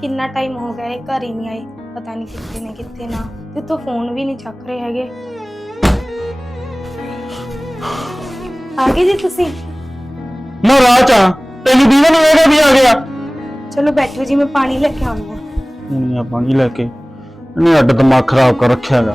ਕਿੰਨਾ ਟਾਈਮ ਹੋ ਗਿਆ ਇਹ ਘਰ ਹੀ ਨਹੀਂ ਆਏ ਪਤਾ ਨਹੀਂ ਕਿੱਥੇ ਨੇ ਕਿੱਥੇ ਨਾ। ਤੇ ਤੋਂ ਫੋਨ ਵੀ ਨਹੀਂ ਚੱਕ ਰਹੇ ਹੈਗੇ। ਆ ਗਏ ਜੀ ਤੁਸੀਂ? ਮੈਂ ਰਾਹ ਚ ਆ। ਤੈਨੂੰ ਦੀਵਾ ਨੂੰ ਇਹਦਾ ਵੀ ਆ ਗਿਆ। ਚਲੋ ਬੈਠੋ ਜੀ ਮੈਂ ਪਾਣੀ ਲੈ ਕੇ ਆਉਂਦੀ ਹਾਂ। ਦੁਨੀਆ ਪਾਣੀ ਲੈ ਕੇ। ਇਹਨੇ ਅੱਡ ਦਿਮਾਗ ਖਰਾਬ ਕਰ ਰੱਖਿਆਗਾ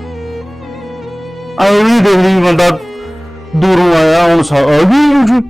ਆ ਇਹ ਵੀ ਦੇਖਦੀ ਵੀ ਬੰਦਾ ਦੂਰੋਂ ਆਇਆ ਹੁਣ ਸਾ ਆ ਗਈ ਜੀ।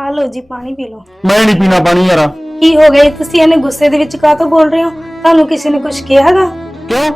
ਆ ਲਓ ਜੀ ਪਾਣੀ ਪੀ ਲਓ। ਮੈਂ ਨਹੀਂ ਪੀਣਾ ਪਾਣੀ ਯਾਰਾ। ਕੀ ਹੋ ਗਿਆ ਜੀ? ਤੁਸੀਂ ਇਹਨੇ ਗੁੱਸੇ ਦੇ ਵਿੱਚ ਕਾਹਤੋਂ ਬੋਲ ਰਹੇ ਹੋ? ਤੁਹਾਨੂੰ ਕਿਸੇ ਨੇ ਕੁਝ ਕਿਹਾਗਾ ਕਿਉਂ?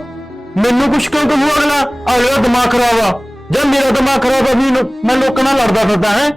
ਮੈਨੂੰ ਕੁਛ ਕਿਉਂ ਕਹੂ ਅਗਲਾ? ਅਗਲਾ ਦਿਮਾਗ ਖਰਾਬ ਆ। ਜਾਂ ਮੇਰਾ ਦਿਮਾਗ ਖਰਾਬ ਆ ਵੀ ਲੋ- ਮੈਂ ਲੋਕਾਂ ਨਾਲ ਲੜਦਾ ਫਿਰਦਾ ਹੈ?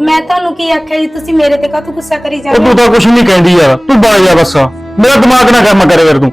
ਮੈਂ ਤੁਹਾਨੂੰ ਕੀ ਆਖਿਆ ਜੀ? ਤੁਸੀਂ ਮੇਰੇ ਤੇ ਕਾਹਤੋਂ ਗੁੱਸਾ ਕਰੀ ਉਹ ਜਾਂਦੇ ਤੂੰ ਹੋ? ਤਾਂ ਕੁਛ ਨਹੀਂ ਕਹਿੰਦੀ ਯਾਰ। ਤੂੰ ਬਾਜ ਜਾ ਬਸ। ਮੇਰਾ ਦਿਮਾਗ ਨਾ ਕੰਮ ਕਰੇ ਯਾਰ ਤੂੰ।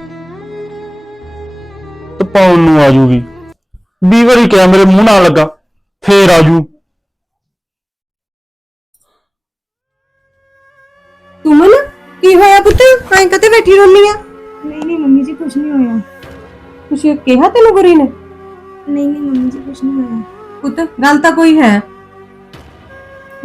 ਤੇ ਪਾਉਣ ਨੂੰ ਆ ਜੂਗੀ 20 ਵਾਰੀ ਕਿਹਾ ਮੇਰੇ ਮੂੰਹ ਨਾਲ ਲੱਗਾ। ਫੇਰ ਆ ਜੂ ਤੁਮਨ? ਕੀ ਹੋਇਆ ਪੁੱਤ? ਐਂ ਕਦੇ ਬੈਠੀ ਰੋਨੀ ਆ? ਨਹੀਂ ਨਹੀਂ ਮੰਮੀ ਜੀ ਕੁਝ ਨਹੀਂ ਹੋਇਆ। ਕੁਛ ਕਿਹਾ ਤੈਨੂੰ ਗੁਰੀ ਨੇ? ਨਹੀਂ ਨਹੀਂ ਮੰਮੀ ਜੀ ਕੁਝ ਨਹੀਂ ਹੋਇਆ। ਪੁੱਤ ਗੱਲ ਤਾਂ ਕੋਈ ਹੈ।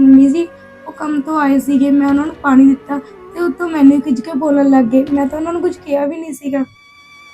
ਮੰਮੀ ਜੀ ਉਹ ਕੰਮ ਤੋਂ ਆਏ ਸੀਗੇ ਮੈਂ ਉਹਨਾਂ ਨੂੰ ਪਾਣੀ ਦਿੱਤਾ ਤੇ ਉਤੋਂ ਮੈਨੂੰ ਖਿੱਚ ਕੇ ਬੋਲਣ ਲੱਗ ਗਏ। ਮੈਂ ਤਾਂ ਉਹਨਾਂ ਨੂੰ ਕੁਝ ਕਿਹਾ ਵੀ ਨਹੀਂ ਸੀਗਾ।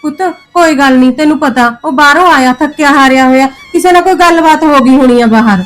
ਪੁੱਤ ਕੋਈ ਗੱਲ ਨਹੀਂ ਤੈਨੂੰ ਪਤਾ ਉਹ ਬਾਹਰੋਂ ਆਇਆ ਥੱਕਿਆ ਹਾਰਿਆ ਹੋਇਆ ਕਿਸੇ ਨਾਲ ਕੋਈ ਗੱਲਬਾਤ ਹੋ ਗਈ ਹੋਣੀ ਆ ਬਾਹਰ।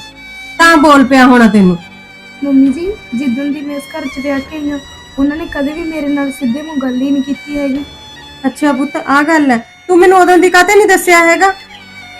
ਤਾਂ ਬੋਲ ਪਿਆ ਹੋਣਾ ਤੈਨੂੰ। ਮੰਮੀ ਜੀ ਜਿੱਦਣ ਦੀ ਮੈਂ ਇਸ ਘਰ 'ਚ ਵਿਆਹ ਕੇ ਆਈ ਹਾਂ ਉਹਨਾਂ ਨੇ ਕਦੇ ਵੀ ਮੇਰੇ ਨਾਲ ਸਿੱਧੇ ਮੂੰਹ ਗੱਲ ਹੀ ਨਹੀਂ ਕੀਤੀ ਹੈਗੀ। ਅੱਛਾ ਪੁੱਤ ਆ ਗੱਲ ਹੈ। ਤੂੰ ਮੈਨੂੰ ਉਦੋਂ ਦੀ ਕਾਤੇ ਨਹੀਂ ਦੱਸਿਆ ਹੈਗਾ?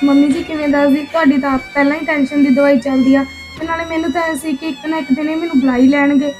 ਮੰਮੀ ਜੀ ਕਿਵੇਂ ਦੱਸਦੀ? ਤੁਹਾਡੀ ਤਾਂ ਆਪ ਪਹਿਲਾਂ ਹੀ ਟੈਨਸ਼ਨ ਦੀ ਦਵਾਈ ਚੱਲਦੀ ਆ। ਤੇ ਨਾਲੇ ਮੈਨੂੰ ਤਾਂ ਐ ਸੀ ਕਿ ਇੱਕ ਨਾ ਇੱਕ ਦਿਨ ਇਹ ਮੈਨੂੰ ਬੁਲਾ ਹੀ ਲੈਣਗੇ।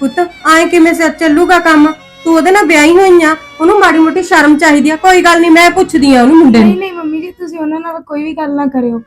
ਪੁੱਤ ਆਏ ਕਿਵੇਂ ਸਿਰ ਚੱਲੂਗਾ ਕੰਮ? ਤੂੰ ਉਹਦੇ ਨਾਲ ਵਿਆਹੀ ਹੋਈ ਆ। ਉਹਨੂੰ ਮਾੜੀ ਮੋਟੀ ਸ਼ਰਮ ਚਾਹੀਦੀ ਆ। ਕੋਈ ਗੱਲ ਨਹੀਂ ਮੈਂ ਪੁੱਛਦੀ ਆ ਉਹਨੂੰ ਮੁੰਡੇ ਨੂੰ। ਨਹੀਂ ਨਹੀਂ ਮੰਮੀ ਜੀ ਤੁਸੀਂ ਉਹਨਾਂ ਨਾਲ ਕੋਈ ਵੀ ਗੱਲ ਨਾ ਕਰਿਓ।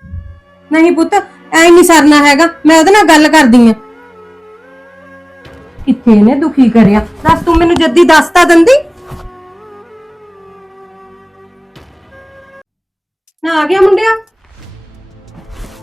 ਨਹੀਂ ਪੁੱਤ ਐ ਨਹੀਂ ਸਰਨਾ ਹੈਗਾ। ਮੈਂ ਉਹਦੇ ਨਾਲ ਗੱਲ ਕਰਦੀ ਆ। ਕਿੱਥੇ ਨੇ ਦੁਖੀ ਕਰਿਆ? ਦੱਸ ਤੂੰ ਮੈਨੂੰ ਜੱਦੀ ਦੱਸ ਤਾਂ ਦਿੰਦੀ। ਨਾ ਆ ਗਿਆ ਮੁੰਡਿਆ?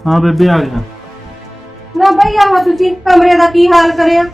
ਹਾਂ ਬੇਬੇ ਆ ਗਿਆ। ਨਾ ਬਈ ਆਹ ਤੁਸੀਂ ਕਮਰੇ ਦਾ ਕੀ ਹਾਲ ਕਰਿਆ?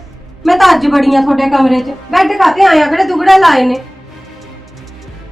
ਮੈਂ ਤਾਂ ਅੱਜ ਬੜੀਆਂ ਤੁਹਾਡੇ ਕਮਰੇ 'ਚ। ਬੈੱਡ ਕਾਤੇ ਆਇਆ ਕਿਹੜੇ ਦੁਗੜੇ ਲਾਏ ਨੇ?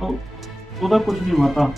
ਉਹ- ਉਹਦਾ ਕੁਝ ਨਹੀਂ ਪਤਾ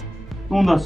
ਤੂੰ ਦੱਸ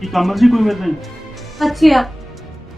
ਕੀ ਕੰਮ ਸੀ ਕੋਈ ਮੇਰੇ ਨਾਲ ਅੱਛਾ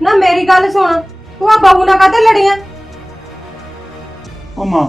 ਨਾ ਮੇਰੀ ਗੱਲ ਸੁਣ। ਤੂੰ ਆ ਬਹੂ ਨਾਲ ਕਾਤੇ ਲੜੀਆਂ? ਉਹ ਮਾਂ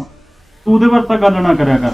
ਤੂੰ ਉਹਦੇ ਬਾਰੇ ਤਾਂ ਗੱਲ ਨਾ ਕਰਿਆ ਕਰ।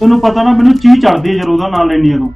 ਤੈਨੂੰ ਪਤਾ ਨਾ ਮੈਨੂੰ ਚੀਜ਼ ਚੜਦੀ ਹੈ ਜਦੋਂ ਉਹਦਾ ਨਾਂ ਲੈਣੀ ਆ ਤੂੰ।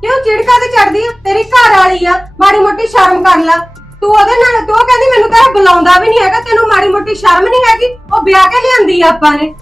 ਕਿਉਂ ਚਿੜਕਾ ਤੇ ਚੜਦੀ ਆ? ਤੇਰੀ ਘਰ ਵਾਲੀ ਆ ਮਾੜੀ ਮੋਟੀ ਸ਼ਰਮ ਕਰ ਲੈ। ਤੂੰ ਉਹਦੇ ਨਾਲ ਤੂੰ ਕਹਿੰਦੀ ਮੈਨੂੰ ਤਾਂ ਇਹ ਬੁਲਾਉਂਦਾ ਵੀ ਨਹੀਂ ਹੈਗਾ ਤੈਨੂੰ ਮਾੜੀ ਮੋਟੀ ਸ਼ਰਮ ਨਹੀਂ ਹੈਗੀ? ਉਹ ਵਿਆਹ ਕੇ ਲਿਆਂਦੀ ਆ ਆਪਾਂ ਨੇ।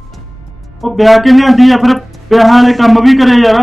ਉਹ ਵਿਆਹ ਕੇ ਲਿਆਂਦੀ ਆ ਫਿਰ ਵਿਆਹਾਂ ਵਾਲੇ ਕੰਮ ਵੀ ਕਰੇ ਯਾਰ।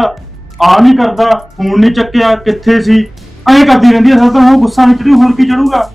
ਆ ਨਹੀਂ ਕਰਦਾ ਫੋਨ ਨਹੀਂ ਚੱਕਿਆ ਕਿੱਥੇ ਸੀ? ਐਂ ਕਰਦੀ ਰਹਿੰਦੀ ਆ ਸਰ ਤਾਂ ਉਹ ਗੁੱਸਾ ਨਹੀਂ ਚੜੀ ਹੋਰ ਕੀ ਚੜੂਗਾ।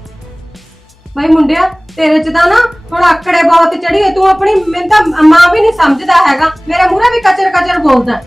ਬਈ ਮੁੰਡਿਆ ਤੇਰੇ ਚ ਤਾਂ ਨਾ ਹੁਣ ਆਕੜੇ ਬਹੁਤ ਚੜੀ ਹੈ ਤੂੰ ਆਪਣੀ ਮੈਨੂੰ ਤਾਂ ਮਾਂ ਵੀ ਨਹੀਂ ਸਮਝਦਾ ਹੈਗਾ। ਮੇਰੇ ਮੂਹਰੇ ਵੀ ਕਚਰ ਕਚਰ ਬੋਲਦਾ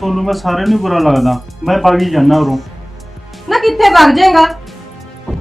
ਤੁਹਾਨੂੰ ਮੈਂ ਸਾਰਿਆਂ ਨੂੰ ਬੁਰਾ ਲੱਗਦਾ। ਮੈਂ ਬਾਗੀ ਜਾਣਾ ਉਰੋਂ। ਨਾ ਕਿੱਥੇ ਵਗ ਜਾਏਗਾ?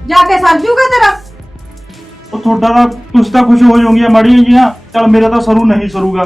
ਜਾ ਕੇ ਸਰ ਜੂਗਾ ਤੇਰਾ? ਉਹ ਤੁਹਾਡਾ ਤਾਂ ਤੁਸੀਂ ਤਾਂ ਖੁਸ਼ ਹੋ ਜਾਓਗੀਆਂ ਮਾੜੀਆਂ ਜੀਆਂ। ਚਲ ਮੇਰਾ ਤਾਂ ਸਰੂ ਨਹੀਂ ਸਰੂਗਾ।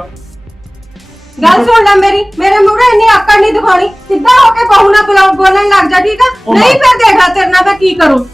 ਗੱਲ ਸੁਣ ਲੈ ਮੇਰੀ ਮੇਰੇ ਮੂਹਰੇ ਇੰਨੀ ਆਕੜ ਨਹੀਂ ਦਿਖਾਉਣੀ। ਸਿੱਧਾ ਹੋ ਕੇ ਬਹੂ ਨਾਲ ਬੁਲਾਉ ਬੋਲਣ ਲੱਗ ਜਾ ਠੀਕ ਆ? ਉਹ ਨਹੀਂ ਮਾਂ- ਫਿਰ ਦੇਖਾ ਤੇਰੇ ਨਾਲ ਮੈਂ ਕੀ ਕਰੂੰ।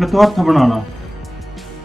ਮੈਥੋਂ ਹੱਥ ਬਣਾਣਾ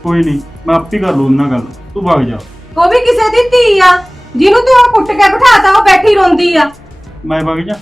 ਕੋਈ ਨਹੀਂ ਮੈਂ ਆਪੇ ਕਰ ਲੂ ਉਹਨਾਂ ਗੱਲ ਤੂੰ ਭਾਗ ਜਾ। ਉਹ ਵੀ ਕਿਸੇ ਦੀ ਧੀ ਆ ਜਿਹਨੂੰ ਤੂੰ ਉਹ ਕੁੱਟ ਕੇ ਬਿਠਾਤਾ ਉਹ ਬੈਠੀ ਰੋਂਦੀ ਆ। ਮੈਂ ਭਾਗ ਜਾ।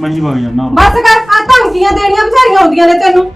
ਮੈਂ ਹੀ ਭਾਗ ਜਾਣਾ ਬਸ ਕਰ ਆ ਧਮਕੀਆਂ ਦੇਣੀਆਂ ਬਥੇਰੀਆਂ ਹੁੰਦੀਆਂ ਨੇ ਤੈਨੂੰ।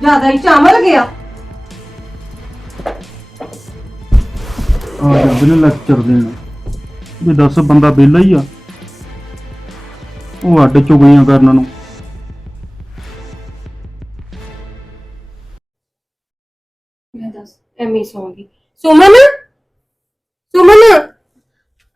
ਜ਼ਿਆਦਾ ਹੀ ਚਾਮਲ ਗਿਆ। ਆ ਜਦ ਨੇ ਲੈਕਚਰ ਦੇਣਾ। ਵੀ ਦੱਸ ਬੰਦਾ ਵਿਹਲਾ ਹੀ ਆ। ਉਹ ਅੱਡ ਚੁਗਲੀਆਂ ਕਰਨ ਨੂੰ। ਐਵੇਂ ਹੀ ਸੌਂਗੀ ਸੁਮਨ? ਸੁਮਨ?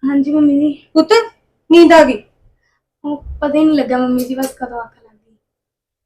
ਹਾਂਜੀ ਮੰਮੀ ਜੀ। ਪੁੱਤ ਨੀਂਦ ਆ ਗਈ। ਉਹ ਪਤਾ ਹੀ ਨਹੀਂ ਲੱਗਾ ਮੰਮੀ ਜੀ ਬਸ ਕਦੋਂ ਅੱਖ ਲੱਗ ਗਈ।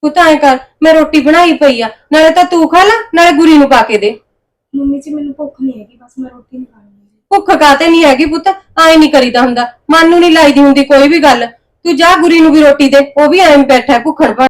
ਪੁੱਤ ਐ ਕਰ ਮੈਂ ਰੋਟੀ ਬਣਾਈ ਪਈ ਆ। ਨਾਲੇ ਤਾਂ ਤੂੰ ਖਾ ਲੈ ਨਾਲੇ ਗੁਰੀ ਨੂੰ ਪਾ ਕੇ ਦੇ। ਮੰਮੀ ਜੀ ਮੈਨੂੰ ਭੁੱਖ ਨਹੀਂ ਹੈਗੀ ਬਸ ਮੈਂ ਰੋਟੀ ਨਹੀਂ ਖਾਣੀ ਹੈ ਭੁੱਖ ਕਾਤੇ ਨਹੀਂ ਹੈਗੀ ਪੁੱਤ? ਐ ਨਹੀਂ ਕਰੀਦਾ ਹੁੰਦਾ। ਮਨ ਨੂੰ ਨਹੀਂ ਲਾਈਦੀ ਹੁੰਦੀ ਕੋਈ ਵੀ ਗੱਲ। ਤੂੰ ਜਾ ਗੁਰੀ ਨੂੰ ਵੀ ਰੋਟੀ ਦੇ ਉਹ ਵੀ ਐਂ ਬੈਠਾ ਭੁੱਖੜ ਪਾ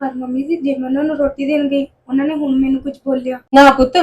ਪਰ ਮੰਮੀ ਜੀ ਜੇ ਮੈਂ ਉਹਨਾਂ ਨੂੰ ਰੋਟੀ ਦੇਣ ਗਈ ਉਹਨਾਂ ਨੇ ਹੁਣ ਮੈਨੂੰ ਕੁਝ ਬੋਲਿਆ। ਨਾ ਪੁੱਤ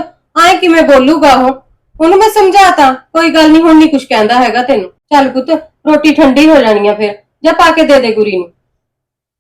ਐ ਕਿਵੇਂ ਬੋਲੂਗਾ ਉਹ? ਉਹਨੂੰ ਮੈਂ ਸਮਝਾਤਾ। ਕੋਈ ਗੱਲ ਨਹੀਂ ਹੁਣ ਨਹੀਂ ਕੁਝ ਕਹਿੰਦਾ ਹੈਗਾ ਤੈਨੂੰ। ਚੱਲ ਪੁੱਤ ਰੋਟੀ ਠੰਡੀ ਹੋ ਜਾਣੀ ਆ ਫਿਰ। ਜਾ ਪਾ ਕੇ ਦੇ ਦੇ ਗੁਰੀ ਨੂੰ।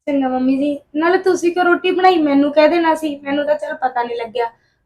ਚੰਗਾ ਮੰਮੀ ਜੀ ਨਾਲੇ ਤੁਸੀਂ ਕਿਉਂ ਰੋਟੀ ਬਣਾਈ? ਮੈਨੂੰ ਕਹਿ ਦੇਣਾ ਸੀ। ਮੈਨੂੰ ਤਾਂ ਚਲ ਪਤਾ ਨਹੀਂ ਲੱਗਿਆ।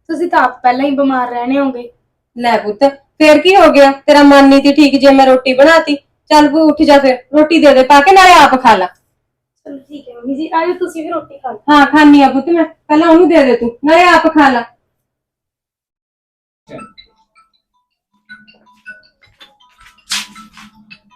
ਤੁਸੀਂ ਤਾਂ ਆਪ ਪਹਿਲਾਂ ਹੀ ਬਿਮਾਰ ਰਹਿਣੇ ਹੋਗੇ। ਲੈ ਪੁੱਤ ਫੇਰ ਕੀ ਹੋ ਗਿਆ? ਤੇਰਾ ਮਨ ਨਹੀਂ ਤੀ ਠੀਕ ਜੇ ਮੈਂ ਰੋਟੀ ਬਣਾਤੀ। ਚੱਲ ਬੂ ਉੱਠ ਜਾ ਫਿਰ। ਰੋਟੀ ਦੇ ਦੇ ਪਾ ਕੇ ਨਾਲੇ ਆਪ ਖਾ ਲੈ। ਚਲੋ ਠੀਕ ਹੈ ਮੰਮੀ ਜੀ ਆਜੋ ਤੁਸੀਂ ਵੀ ਰੋਟੀ ਖਾ ਲਓ। ਹਾਂ ਖਾਣੀ ਆ ਪੁੱਤ ਮੈਂ। ਪਹਿਲਾਂ ਉਹਨੂੰ ਦੇ ਦੇ ਤੂੰ ਨਾਲੇ ਆਪ ਖਾ ਲੈ।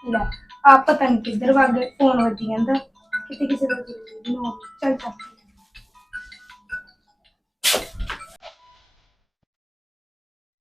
ਲੈ ਆਪ ਪਤਾ ਨਹੀਂ ਕਿੱਧਰ ਵਗ ਗਏ ਫੋਨ ਵੱਜੀ ਜਾਂਦਾ। ਕਿਤੇ ਕਿਸੇ ਦਾ ਨੋ ਚੱਲ ਚੱਲ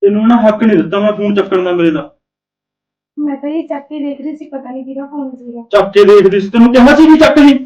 ਤੈਨੂੰ ਨਾ ਹੱਕ ਨਹੀਂ ਦਿੱਤਾ ਮੈਂ ਫੋਨ ਚੱਕਣ ਦਾ ਮੇਰੇ ਦਾ। ਮੈਂ ਤਾਂ ਇਹ ਚੱਕ ਕੇ ਦੇਖ ਰਹੀ ਸੀ ਪਤਾ ਨਹੀਂ ਕਿਹਦਾ ਫੋਨ ਸੀਗਾ। ਚੱਕ ਕੇ ਦੇਖਦੀ ਸੀ ਤੈਨੂੰ ਕਿਹਾ ਸੀ ਵੀ ਚੱਕ ਲਈ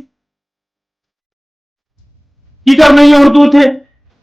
ਕੀ ਕਰਨਾ ਹੀ ਹੁਣ ਤੂੰ ਉੱਥੇ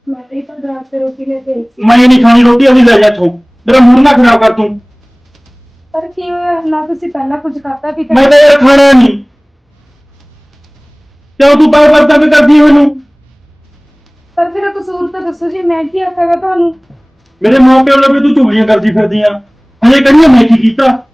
ਸੀ। ਮੈਂ ਨਹੀਂ ਖਾਣੀ ਰੋਟੀ ਅਸੀਂ ਲੈ ਜਾ ਇੱਥੋਂ। ਮੇਰਾ ਮੂਡ ਨਾ ਖਰਾਬ ਕਰ ਤੂੰ। ਪਰ ਕੀ ਹੋਇਆ? ਨਾ ਤੁਸੀਂ ਪਹਿਲਾਂ ਕੁਝ ਖਾਤਾ ਪੀਤਾ ਮੈਂ ਤਾਂ ਯਾਰ ਖਾਣਾ ਨਹੀਂ। ਕਿਉਂ ਤੂੰ ਪਾਇ ਪਰਦਾ ਵੀ ਕਰਦੀ ਮੈਨੂੰ? ਪਰ ਫਿਰ ਕਸੂਰ ਤਾਂ ਦੱਸੋ ਜੀ ਮੈਂ ਕੀ ਆਖਾਂਗਾ ਤੁਹਾਨੂੰ? ਮੇਰੇ ਮਾਂ ਪਿਓ ਨਾਲ ਵੀ ਤੂੰ ਚੁਗਲੀਆਂ ਕਰਦੀ ਫਿਰਦੀ ਆ। ਹਜੇ ਕਹਿੰਦੀ ਮੈਂ ਕੀ ਕੀਤਾ?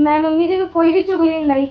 ਮੈਂ ਮੰਮੀ ਜੀ ਕੋਈ ਵੀ ਚੁਗਲੀ ਨਹੀਂ ਲਾਈ।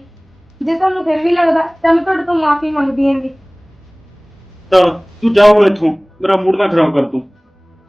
ਜੇ ਤੁਹਾਨੂੰ ਫਿਰ ਵੀ ਲੱਗਦਾ ਤਾਂ ਮੈਂ ਤੁਹਾਡੇ ਤੋਂ ਮਾਫੀ ਮੰਗਦੀ ਹਾਂ ਜੀ ਚਲ ਤੂੰ ਜਾ ਹੁਣ ਇੱਥੋਂ। ਮੇਰਾ ਮੂਡ ਨਾ ਖਰਾਬ ਕਰ ਤੂੰ।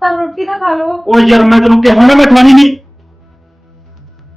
ਪਰ ਰੋਟੀ ਤਾਂ ਖਾ ਲਓ। ਓਏ ਯਾਰ ਮੈਂ ਤੈਨੂੰ ਕਿਹਾ ਨਾ ਮੈਂ ਖਾਣੀ ਨਹੀਂ।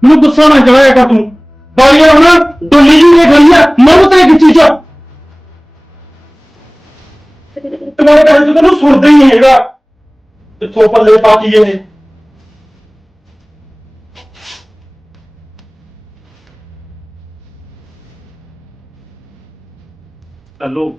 ਮੈਨੂੰ ਗੁੱਸਾ ਨਾ ਚੜਾਇਆ ਕਰ ਤੂੰ। ਬਾਲੀਆ ਹੁਣ ਡੋਲੀ ਜੀ ਨੇ ਖਾਈ ਆ ਮਰ ਤੇ ਕਿੱਚੀ ਚ। ਤੁਹਾਡੇ ਕਹੇ ਤੈਨੂੰ ਸੁਣਦਾ ਹੀ ਨਹੀਂ ਹੈਗਾ। ਕਿੱਥੋਂ ਪੱਲੇ ਪਾ ਕੇ ਇਹ ਹੈਲੋ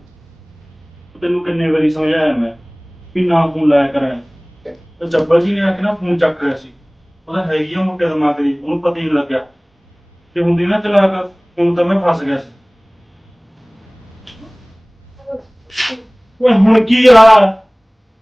ਤੈਨੂੰ ਕਿੰਨੇ ਵਾਰੀ ਸਮਝਾਇਆ ਮੈਂ? ਵੀ ਨਾ ਫੋਨ ਲਾਇਆ ਕਰ ਤੇ ਜੱਬਲ ਜੀ ਨੇ ਆ ਕੇ ਨਾ ਫੋਨ ਚੱਕ ਰਿਹਾ ਸੀ। ਉਹਦਾ ਹੈਗੀ ਆ ਮੁੰਡੇ ਦਿਮਾਗ ਦੀ ਉਹਨੂੰ ਪਤਾ ਹੀ ਨਹੀਂ ਲੱਗਿਆ। ਤੇ ਹੁੰਦੀ ਨਾ ਚਲਾਕ ਹੁਣ ਤਾਂ ਮੈਂ ਫਸ ਗਿਆ ਸੀ। ਓਏ ਹੁਣ ਕੀ ਆ?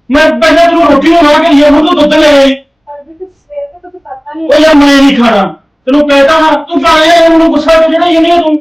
ਮੈਂ ਪਹਿਲਾਂ ਤੈਨੂੰ ਰੋਟੀ ਨੂੰ ਲਾ ਕੇ ਲਿਆ ਹੁਣ ਤੂੰ ਦੁੱਧ ਲੈ ਆਈ। ਤੁਸੀਂ ਸਵੇਰ ਤੋਂ ਕੁਝ ਪਤਾ ਨਹੀਂ ਓਏ ਯਾਰ ਮੈਂ ਨਹੀਂ ਖਾਣਾ। ਤੈਨੂੰ ਕਹਿਤਾ ਹਾਂ ਤੂੰ ਕਾਹੇ ਮੈਨੂੰ ਗੁੱਸਾ ਤੇ ਜਿਹੜਾ ਹੀ ਨਹੀਂ ਤੂੰ?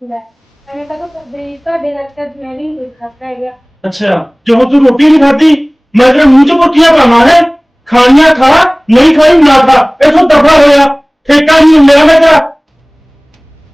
ਲੈ ਐਵੇਂ ਤਾਂ ਕਰਦੇ ਤੁਹਾਡੇ ਨਾਲ ਤਾਂ ਮੈਂ ਵੀ ਨਹੀਂ ਖਾਤਾ ਹੈਗਾ। ਅੱਛਾ ਜਦੋਂ ਤੂੰ ਰੋਟੀ ਨਹੀਂ ਖਾਧੀ ਮੈਂ ਤੇਰੇ ਮੂੰਹ 'ਚ ਮੁੱਠੀਆਂ ਪਾਵਾਂ ਹੈ ਖਾਣੀਆਂ ਖਾ, ਨਹੀਂ ਖਾਈ ਨਾ ਖਾ ਇਥੋਂ ਦਫਾ ਹੋਇਆ। ਠੇਕਾ ਨਹੀਂ ਮੇਰਾ ਮੈਂ ਤੇਰਾ।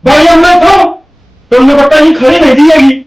ਬਾਈ ਮੈਂ ਤੋਂ ਤੁਹਾਨੂੰ ਪਤਾ ਨਹੀਂ ਖੜੀ ਰਹਿੰਦੀ ਹੈਗੀ।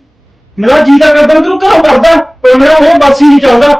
ਮੇਰਾ ਜੀ ਤਾਂ ਕਰਦਾ ਮੈਂ ਤੈਨੂੰ ਘਰੋਂ ਕਰਦਾ ਪਰ ਮੇਰਾ ਉਹ ਬਾਸੀ ਨਹੀਂ ਚੱਲਦਾ।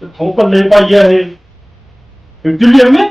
ਕਿੱਥੋਂ ਪੱਲੇ ਪਾਈਆ ਇਹ? ਇੱਡਲੀ ਐਵੇਂ?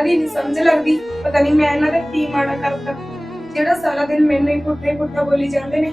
ਇਹਨਾਂ ਦੀ ਨਹੀਂ ਸਮਝ ਲੱਗਦੀ। ਪਤਾ ਨਹੀਂ ਮੈਂ ਇਹਨਾਂ ਦਾ ਕੀ ਮਾੜਾ ਕਰਤਾ। ਜਿਹੜਾ ਸਾਰਾ ਦਿਨ ਮੈਨੂੰ ਹੀ ਪੁੱਠੇ ਪੁੱਠਾ ਬੋਲੀ ਜਾਂਦੇ ਨੇ।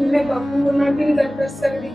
ਮੈਂ ਬਾਪੂ ਉਹਨਾਂ ਵੀ ਨਹੀਂ ਗੱਲ ਕਰ ਸਕਦੀ।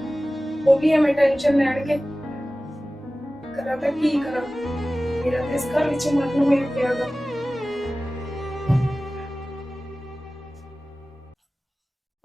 ਉਹ ਵੀ ਐਵੇਂ ਟੈਨਸ਼ਨ ਲੈਣਗੇ ਕਰਾਂ ਤਾਂ ਕੀ ਕਰਾਂ। ਮੇਰਾ ਤਾਂ ਇਸ ਘਰ ਵਿੱਚ ਮਨ ਨੂੰ ਹੋਇਆ ਪਿਆ ਗਾ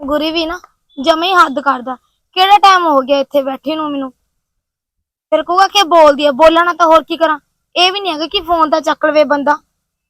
ਗੁਰੀ ਵੀ ਨਾ ਜਮੇ ਹੀ ਹੱਦ ਕਰਦਾ। ਕਿਹੜਾ ਟਾਈਮ ਹੋ ਗਿਆ ਇੱਥੇ ਬੈਠੇ ਨੂੰ ਮੈਨੂੰ? ਫਿਰ ਕਹੂਗਾ ਕਿ ਬੋਲਦੀ ਆ। ਬੋਲਣਾ ਤਾਂ ਹੋਰ ਕੀ ਕਰਾਂ? ਇਹ ਵੀ ਨਹੀਂ ਹੈਗਾ ਕਿ ਫੋਨ ਤਾਂ ਚੱਕ ਲਵੇ ਬੰਦਾ।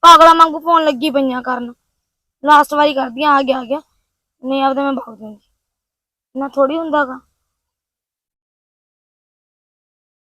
ਪਾਗਲਾ ਵਾਂਗੂ ਫੋਨ ਲੱਗੀ ਪਈਆਂ ਕਰਨ। ਲਾਸਟ ਵਾਰੀ ਕਰਦੀ ਆ ਗਿਆ ਆ ਗਿਆ। ਨਹੀਂ, ਆਪਦਾ ਮੈਂ ਭਗ ਦੂੰਗੀ ਨਾ ਥੋੜੀ ਹੁੰਦਾਗਾ।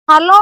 ਹੈਲੋ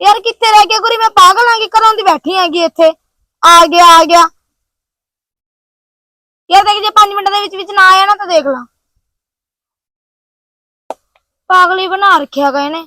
ਯਾਰ ਕਿੱਥੇ ਰਹਿ ਗਿਆ ਗੁਰੀ ਮੈਂ ਪਾਗਲ ਆਂ ਕਿ ਘਰੋਂ ਦੀ ਬੈਠੀ ਹੈਗੀ ਇੱਥੇ? ਆ ਗਿਆ ਆ ਗਿਆ। ਯਾਰ ਦੇਖ, ਜੇ 5 ਮਿੰਟਾਂ ਦੇ ਵਿੱਚ ਵਿੱਚ ਨਾ ਆਇਆ ਨਾ ਤਾਂ ਦੇਖ ਲਾ। ਪਾਗਲੀ ਬਣਾ ਰੱਖਿਆ ਗਾ ਇਹਨੇ।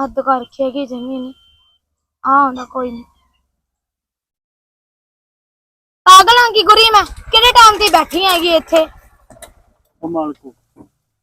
ਹੱਦ ਕਰ ਰੱਖਿਆ ਕਿ ਜ਼ਮੀਨ ਆ ਹੁੰਦਾ ਕੋਈ ਨਹੀਂ ਪਾਗਲਾਂ ਕੀ ਗੁਰੀ ਮੈਂ? ਕਿਹੜੇ ਟਾਈਮ ਦੀ ਬੈਠੀ ਹੈਗੀ ਇੱਥੇ? ਉਹ ਮਾਲਕੋ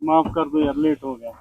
ਮਾਫ ਕਰ ਦੋ ਯਾਰ ਲੇਟ ਹੋ ਗਿਆ।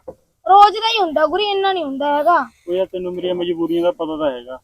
ਰੋਜ਼ ਦਾ ਹੀ ਹੁੰਦਾ ਗੁਰੀ ਇੰਨਾ ਨਹੀਂ ਹੁੰਦਾ ਹੈਗਾ। ਉਹ ਯਾਰ ਤੈਨੂੰ ਮੇਰੀਆਂ ਮਜਬੂਰੀਆਂ ਦਾ ਪਤਾ ਤਾਂ ਹੈਗਾ।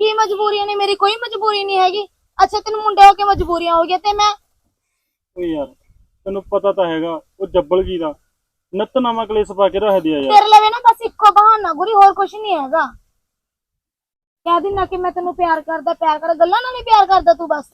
ਕੀ ਮਜਬੂਰੀਆਂ ਨੇ? ਮੇਰੀ ਕੋਈ ਮਜਬੂਰੀ ਨਹੀਂ ਹੈਗੀ। ਅੱਛਾ ਤੈਨੂੰ ਮੁੰਡੇ ਹੋ ਕੇ ਮਜਬੂਰੀਆਂ ਹੋ ਗਈਆਂ ਤੇ ਮੈਂ ਉਹ ਯਾਰ ਤੈਨੂੰ ਪਤਾ ਤਾਂ ਹੈਗਾ ਉਹ ਜੱਬਲ ਜੀ ਦਾ ਨਿਤਨਾਮਾ ਕਲੇਸ਼ ਪਾ ਕੇ ਰੱਖ ਦਿਆ ਯਾਰ। ਤੇਰੇ ਲਵੇ ਨਾ ਬਸ ਇੱਕੋ ਬਹਾਨਾ ਗੁਰੀ ਹੋਰ ਕੁਝ ਨਹੀਂ ਹੈਗਾ। ਕਹਿ ਦਿਨਾ ਕਿ ਮੈਂ ਤੈਨੂੰ ਪਿਆਰ ਕਰਦਾ ਪਿਆਰ ਕਰ ਗੱਲਾਂ ਨਾਲ ਹੀ ਪਿਆਰ ਕਰਦਾ ਤੂੰ ਬਸ।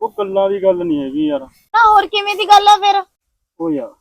ਉਹ ਗੱਲਾਂ ਦੀ ਗੱਲ ਨਹੀਂ ਹੈਗੀ ਯਾਰ। ਨਾ ਹੋਰ ਕਿਵੇਂ ਦੀ ਗੱਲ ਆ ਫਿਰ? ਉਹ ਯਾਰ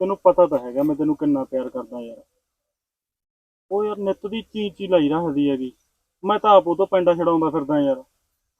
ਤੈਨੂੰ ਪਤਾ ਤਾਂ ਹੈਗਾ ਮੈਂ ਤੈਨੂੰ ਕਿੰਨਾ ਪਿਆਰ ਕਰਦਾ ਯਾਰ। ਉਹ ਯਾਰ ਨਿੱਤ ਦੀ ਚੀ ਚੀ ਲਾਈ ਰੱਖਦੀ ਹੈਗੀ। ਮੈਂ ਤਾਂ ਆਪ ਉਹ ਤੋਂ ਪੈਂਡਾ ਛਡਾਉਂਦਾ ਫਿਰਦਾ ਯਾਰ।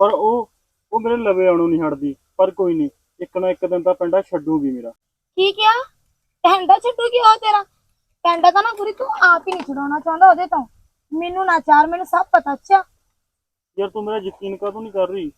ਪਰ ਉਹ ਉਹ ਮੇਰੇ ਲਵੇ ਆਉਣੋਂ ਨਹੀਂ ਹਟਦੀ। ਪਰ ਕੋਈ ਨਹੀਂ ਇੱਕ ਨਾ ਇੱਕ ਦਿਨ ਤਾਂ ਪੈਂਡਾ ਛੱਡੂਗੀ ਮੇਰਾ। ਕੀ ਕਿਹਾ? ਪੈਂਡਾ ਛੱਡੂਗੀ ਉਹ ਤੇਰਾ? ਪੈਂਡਾ ਤਾਂ ਨਾ ਗੁਰੀ ਤੂੰ ਆਪ ਹੀ ਨਹੀਂ ਛਡਾਉਣਾ ਚਾਹੁੰਦਾ ਉਹਦੇ ਤੋਂ। ਮੈਨੂੰ ਨਾ ਚਾਰ ਮੈਨੂੰ ਸਭ ਪਤਾ ਅੱਛਾ? ਯਾਰ ਤੂੰ ਮੇਰਾ ਯਕੀਨ ਕਾਹਤੋਂ ਨਹੀਂ ਕਰ ਰਹੀ?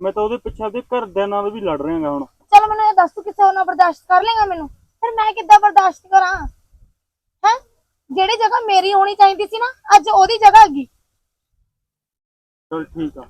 ਮੈਂ ਤਾਂ ਉਹਦੇ ਪਿੱਛੇ ਆਪਦੇ ਘਰਦਿਆਂ ਨਾਲ ਵੀ ਲੜ ਰਿਹਾਗਾ ਹੁਣ। ਚੱਲ ਮੈਨੂੰ ਇਹ ਦੱਸ ਤੂੰ ਕਿਸੇ ਹੋਰ ਨਾਲ ਬਰਦਾਸ਼ਤ ਕਰ ਲੇਗਾ ਮੈਨੂੰ? ਫਿਰ ਮੈਂ ਕਿੱਦਾਂ ਬਰਦਾਸ਼ਤ ਕਰਾਂ? ਹੈ? ਜਿਹੜੀ ਜਗ੍ਹਾ ਮੇਰੀ ਹੋਣੀ ਚਾਹੀਦੀ ਸੀ ਨਾ ਅੱਜ ਉਹਦੀ ਜਗ੍ਹਾ ਹੈਗੀ। ਚਲ ਠੀਕ ਆ।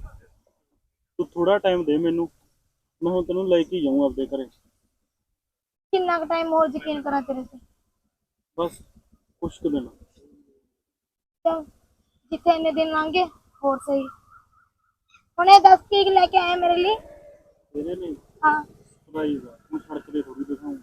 ਤੂੰ ਥੋੜਾ ਟਾਈਮ ਦੇ ਮੈਨੂੰ। ਮੈਂ ਹੁਣ ਤੈਨੂੰ ਲੈ ਕੇ ਜਾਊਂ ਆਪਦੇ ਘਰੇ। ਕਿੰਨਾ ਕੁ ਟਾਈਮ ਹੋਰ ਯਕੀਨ ਕਰਾਂ ਤੇਰੇ ਤੇ? ਬਸ ਕੁਛ ਕੁ ਦਿਨ। ਚੱਲ ਜਿੱਥੇ ਇੰਨੇ ਦਿਨ ਲੰਘੇ ਹੋਰ ਸਹੀ। ਹੁਣ ਇਹ ਦੱਸ ਕੀ ਲੈ ਕੇ ਆਇਆ ਮੇਰੇ ਲਈ? ਤੇਰੇ ਲਈ? ਹਾਂ। ਸਦਾਈ ਦਾ ਮੈਂ ਸੜਕ ਤੇ ਥੋੜੀ ਦਿਖਾਉਂਗਾ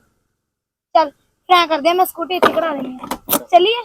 ਚੱਲ ਫਰਾਂ ਕਰਦੇ ਆ ਮੈਂ ਸਕੂਟੀ ਇੱਥੇ ਖੜਾ ਲੈਣੀ ਆ ਚੱਲੀਏ?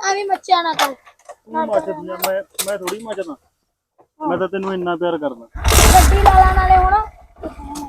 ਐਵੇਂ ਮੱਚਿਆ ਨਾ ਕਰ ਤੂੰ। ਮੱਚਦੀਆਂ ਮੈਂ ਮੈਂ ਥੋੜੀ ਮੱਚਦਾ ਮੈਂ ਤਾਂ ਤੈਨੂੰ ਇੰਨਾ ਪਿਆਰ ਕਰਦਾ। ਗੱਡੀ ਲਾ ਲਾ ਨਾਲੇ ਹੁਣ।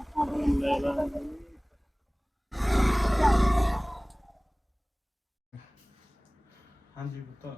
ਹਾਂਜੀ ਪੁੱਤਾ।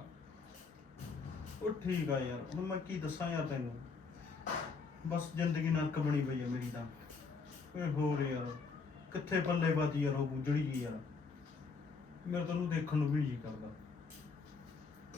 ਉਹ ਠੀਕ ਆ ਯਾਰ, ਹੁਣ ਮੈਂ ਕੀ ਦੱਸਾਂ ਯਾਰ ਤੈਨੂੰ। ਬਸ ਜ਼ਿੰਦਗੀ ਨਰਕ ਬਣੀ ਪਈ ਆ ਮੇਰੀ ਤਾਂ। ਓਏ ਹੋਰ ਯਾਰ, ਕਿੱਥੇ ਪੱਲੇ ਬਾਤੀ ਯਾਰ ਉਹ ਬੁੱਝੜੀ ਜੀ ਯਾਰ। ਮੇਰੇ ਤੈਨੂੰ ਦੇਖਣ ਨੂੰ ਵੀ ਜੀ ਕਰਦਾ।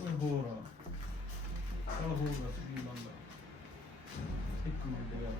ਓਏ ਹੋਰ ਆ। ਚਲ ਹੋ ਗਿਆ ਕੀ ਬੰਦਾ ਇੱਕ ਮਿੰਟ ਯਾਰ।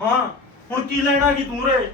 ਹਾਂ? ਹੁਣ ਕੀ ਲੈਣਾ ਕੀ ਤੂੰ ਰੇ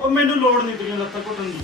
ਉਹ ਮੈਨੂੰ ਲੋੜ ਨਹੀਂ ਤੇਰੀਆਂ ਲੱਤਾਂ ਘੁੱਟਣ ਦੀ।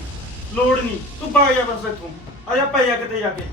ਲੋੜ ਨਹੀਂ। ਤੂੰ ਭਾਗ ਜਾ ਬਸ ਇੱਥੋਂ। ਆ ਜਾ ਪੈ ਕਿਤੇ ਜਾ ਕੇ।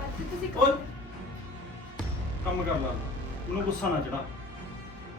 ਅੱਜ ਕੰਮ ਕਰ ਲਾ। ਮੈਨੂੰ ਗੁੱਸਾ ਨਾ ਚੜਾ।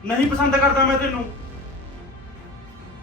ਨਹੀਂ ਪਸੰਦ ਕਰਦਾ ਮੈਂ ਤੈਨੂੰ।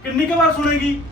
ਕਿੰਨੀ ਕੁ ਵਾਰ ਸੁਣੇਗੀ?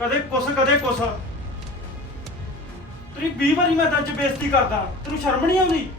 ਕਦੇ ਕੁਛ ਕਦੇ ਕੁਛ। ਤੇਰੀ 20 ਵਾਰੀ ਮੈਂ ਤਾਂ ਬੇਇੱਜ਼ਤੀ ਕਰਦਾ। ਤੈਨੂੰ ਸ਼ਰਮ ਨਹੀਂ ਆਉਂਦੀ?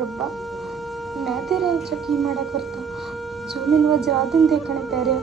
ਰੱਬਾ, ਮੈਂ ਤੇਰੇ ਵਿੱਚ ਕੀ ਮਾੜਾ ਕਰਤਾ? ਜੋ ਮੈਨੂੰ ਆਜ਼ਾਦ ਦਿਨ ਦੇਖਣੇ ਪੈ ਰਿਹਾ।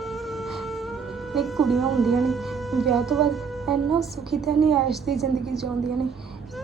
ਨੇ ਕੁੜੀਆਂ ਹੁੰਦੀਆਂ ਨੇ, ਵਿਆਹ ਤੋਂ ਬਾਅਦ ਇੰਨਾ ਸੁਖੀ ਤੇ ਨਹੀਂ ਦੀ ਜ਼ਿੰਦਗੀ ਜਿਉਂਦੀਆਂ ਨੇ।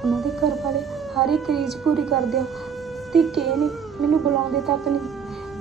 ਉਹਨਾਂ ਦੇ ਘਰ ਵਾਲੇ ਹਰ ਇੱਕ ਰੀਝ ਪੂਰੀ ਕਰਦੇ ਆ। ਤੇ ਕਿ ਨਹੀਂ ਮੈਨੂੰ ਬੁਲਾਉਂਦੇ ਤੱਕ ਨਹੀਂ।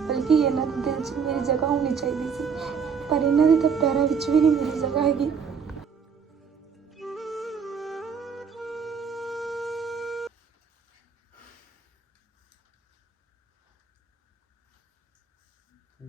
ਬਲਕਿ ਇਹਨਾਂ ਦੇ ਦਿਲ 'ਚ ਮੇਰੀ ਜਗ੍ਹਾ ਹੋਣੀ ਚਾਹੀਦੀ ਸੀ। ਪਰ ਇਹਨਾਂ ਦੇ ਤਾਂ ਪੈਰਾਂ ਵਿੱਚ ਵੀ ਨਹੀਂ ਮੇਰੀ ਜਗ੍ਹਾ ਹੈਗੀ।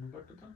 ਫੋਨ ਕੱਟਦਾ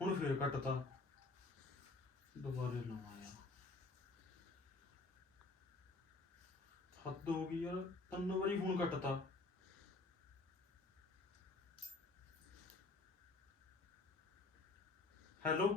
ਹੁਣ ਫੇਰ ਕੱਟਤਾ ਦੁਬਾਰੇ ਲਵਾਇਆ ਹੱਦ ਹੋ ਗਈ ਯਾਰ। ਤਿੰਨ ਵਾਰੀ ਫੋਨ ਕੱਟਤਾ ਹੈਲੋ?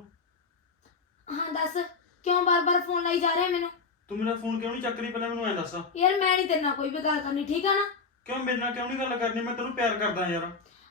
ਹਾਂ, ਦੱਸ। ਕਿਉਂ ਬਾਰ-ਬਾਰ ਫੋਨ ਲਾਈ ਜਾ ਰਿਹਾ ਮੈਨੂੰ? ਤੂੰ ਮੇਰਾ ਫੋਨ ਕਿਉਂ ਨਹੀਂ ਚੱਕ ਰਹੀ? ਪਹਿਲਾਂ ਮੈਨੂੰ ਐ ਦੱਸ। ਯਾਰ ਮੈਂ ਨਹੀਂ ਤੇਰੇ ਨਾਲ ਕੋਈ ਵੀ ਗੱਲ ਕਰਨੀ ਠੀਕ ਆ ਨਾ? ਕਿਉਂ ਮੇਰੇ ਨਾਲ ਕਿਉਂ ਨਹੀਂ ਗੱਲ ਕਰਨੀ? ਮੈਂ ਤੈਨੂੰ ਪਿਆਰ ਕਰਦਾ ਯਾਰ।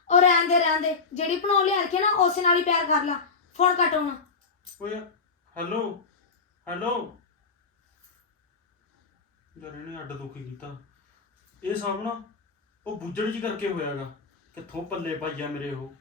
ਉਹ ਰਹਿਣ ਦੇ ਰਹਿਣ ਦੇ। ਜਿਹੜੀ ਬਣਾਉ ਲਿਆ ਕੇ ਨਾ ਉਸੇ ਨਾਲ ਹੀ ਪਿਆਰ ਕਰ ਲਾ। ਫੋਨ ਕੱਟ ਹੁਣ। ਓਏ ਹੈਲੋ ਹੈਲੋ। ਯਾਰ ਇਹਨੇ ਅੱਡ ਦੁਖੀ ਕੀਤਾ। ਇਹ ਸਭ ਨਾ ਉਹ ਬੁੱਜੜ ਜੀ ਕਰਕੇ ਹੋਇਆਗਾ। ਕਿੱਥੋਂ ਪੱਲੇ ਪਾਈਆ ਮੇਰੇ ਉਹ।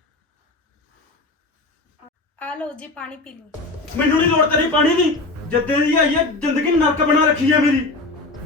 ਆ ਲਓ ਜੀ ਪਾਣੀ ਪੀ ਲਓ। ਮੈਨੂੰ ਨਹੀਂ ਲੋੜ ਤੇਰੀ ਪਾਣੀ ਦੀ। ਜੱਦੇ ਦੀ ਆਈ ਹੈ ਜ਼ਿੰਦਗੀ ਨਰਕ ਬਣਾ ਰੱਖੀ ਹੈ ਮੇਰੀ।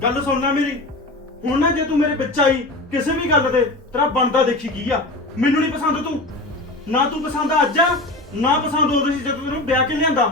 ਗੱਲ ਸੁਣ ਲੈ ਮੇਰੀ। ਹੁਣ ਨਾ ਜੇ ਤੂੰ ਮੇਰੇ ਵਿੱਚ ਆਈ ਕਿਸੇ ਵੀ ਗੱਲ ਤੇ ਤੇਰਾ ਬਣਦਾ ਦੇਖੀ ਕੀ ਆ? ਮੈਨੂੰ ਨਹੀਂ ਪਸੰਦ ਤੂੰ। ਨਾ ਤੂੰ ਪਸੰਦ ਅੱਜ ਆ ਨਾ ਪਸੰਦ ਉਦੋਂ ਸੀ ਜਦੋਂ ਤੈਨੂੰ ਵਿਆਹ ਕੇ ਲਿਆਂਦਾ।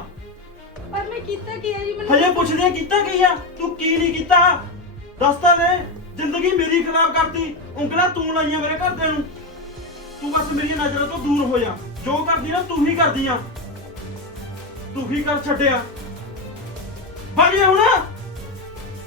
ਪਰ ਮੈਂ ਕੀਤਾ ਕੀ ਹੈ ਜੀ ਮੈਨੂੰ? ਹਜੇ ਪੁੱਛਦੇ ਆ ਕੀਤਾ ਕੀ ਆ? ਤੂੰ ਕੀ ਨਹੀਂ ਕੀਤਾ? ਦੱਸ ਤਾਂ ਦੇ ਜ਼ਿੰਦਗੀ ਮੇਰੀ ਖਰਾਬ ਕਰਤੀ ਉਂਗਲਾਂ ਤੂੰ ਲਾਈਆਂ ਮੇਰੇ ਘਰਦਿਆਂ ਨੂੰ। ਤੂੰ ਬਸ ਮੇਰੀ ਨਜ਼ਰਾਂ ਤੋਂ ਦੂਰ ਹੋ ਜਾ। ਜੋ ਕਰਦੀ ਨਾ ਤੂੰ ਹੀ ਕਰਦੀ ਆ। ਤੂੰ ਹੀ ਕਰ ਛੱਡਿਆ। ਭਾਗਿਆ ਹੁਣ।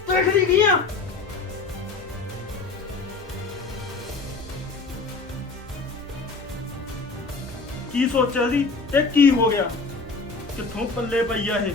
ਦੇਖਦੀ ਕੀ ਆ? ਕੀ ਸੋਚਿਆ ਸੀ ਇਹ ਕੀ ਹੋ ਗਿਆ? ਕਿੱਥੋਂ ਪੱਲੇ ਪਈ ਆ ਇਹ?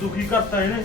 ਦੁਖੀ ਕਰਤਾ ਇਹਨੇ।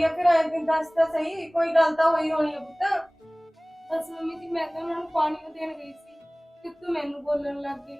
ਹੋਈ ਆ ਫਿਰ ਐ ਦਿਨ ਦੱਸ ਤਾਂ ਸਹੀ ਕੋਈ ਗੱਲ ਤਾਂ ਹੋਈ ਹੋਣੀ ਆ ਪੁੱਤ। ਬਸ ਮੰਮੀ ਜੀ ਮੈਂ ਤਾਂ ਉਹਨਾਂ ਨੂੰ ਪਾਣੀ ਦੇਣ ਗਈ ਸੀ ਕਿ ਤੂੰ ਮੈਨੂੰ ਬੋਲਣ ਲੱਗ ਗਈ।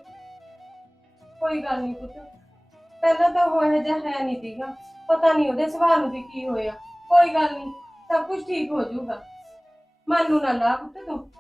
ਕੋਈ ਗੱਲ ਨਹੀਂ ਪੁੱਤ। ਪਹਿਲਾਂ ਤਾਂ ਉਹ ਇਹੋ ਜਿਹਾ ਹੈ ਨਹੀਂ ਸੀਗਾ। ਪਤਾ ਨਹੀਂ ਉਹਦੇ ਸੁਭਾਅ ਨੂੰ ਵੀ ਕੀ ਹੋਇਆ। ਕੋਈ ਗੱਲ ਨਹੀਂ ਸਭ ਕੁਝ ਠੀਕ ਹੋ ਜਾਊਗਾ। ਮਨ ਨੂੰ ਨਾ ਲਾ ਪੁੱਤ ਤੂੰ।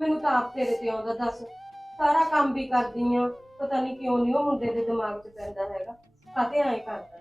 ਮੈਨੂੰ ਤਾਂ ਆਪ ਤੇਰੇ ਤੇ ਆਉਂਦਾ ਦੱਸ। ਸਾਰਾ ਕੰਮ ਵੀ ਕਰਦੀ ਆ। ਪਤਾ ਨਹੀਂ ਕਿਉਂ ਨਹੀਂ ਉਹ ਮੁੰਡੇ ਦੇ ਦਿਮਾਗ 'ਚ ਪੈਂਦਾ ਹੈਗਾ। ਕਾਤੇ ਐਂ ਕਰਦਾ।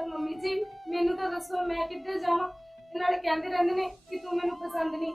ਪਰ ਮੰਮੀ ਜੀ, ਮੈਨੂੰ ਤਾਂ ਦੱਸੋ ਮੈਂ ਕਿੱਧਰ ਜਾਵਾਂ? ਤੇ ਨਾਲੇ ਕਹਿੰਦੇ ਰਹਿੰਦੇ ਨੇ ਕਿ ਤੂੰ ਮੈਨੂੰ ਪਸੰਦ ਨਹੀਂ।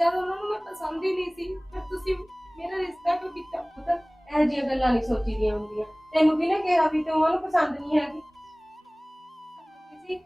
ਜਦ ਉਹਨਾਂ ਨੂੰ ਮੈਂ ਪਸੰਦ ਹੀ ਨਹੀਂ ਸੀ, ਫਿਰ ਤੁਸੀਂ ਮੇਰਾ ਰਿਸ਼ਤਾ ਕਿਉਂ ਕੀਤਾ? ਪੁੱਤ, ਇਹੋ ਜਿਹੀਆਂ ਗੱਲਾਂ ਨਹੀਂ ਸੋਚੀਦੀਆਂ ਹੁੰਦੀਆਂ। ਤੈਨੂੰ ਕਿਹਨੇ ਕਿਹਾ ਵੀ ਤੂੰ ਉਹਨੂੰ ਪਸੰਦ ਨਹੀਂ ਹੈਗੀ। ਮੰਮੀ ਜੀ,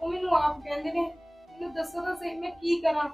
ਉਹ ਮੈਨੂੰ ਆਪ ਕਹਿੰਦੇ ਨੇ, ਮੈਨੂੰ ਦੱਸੋ ਤਾਂ ਸਹੀ, ਮੈਂ ਕੀ ਕਰਾਂ?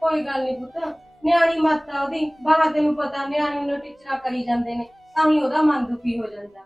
ਕੋਈ ਗੱਲ ਨਹੀਂ ਪੁੱਤ, ਨਿਆਣੀ ਮਾਤਾ ਉਹਦੀ। ਬਾਹਰ ਤੈਨੂੰ ਪਤਾ, ਨਿਆਣੇ ਨੂੰ ਟੀਚਰਾਂ ਕਰੀ ਜਾਂਦੇ ਨੇ, ਤਾਂ ਹੀ ਉਹਦਾ ਮਨ ਦੁਖੀ ਹੋ ਜਾਂਦਾ।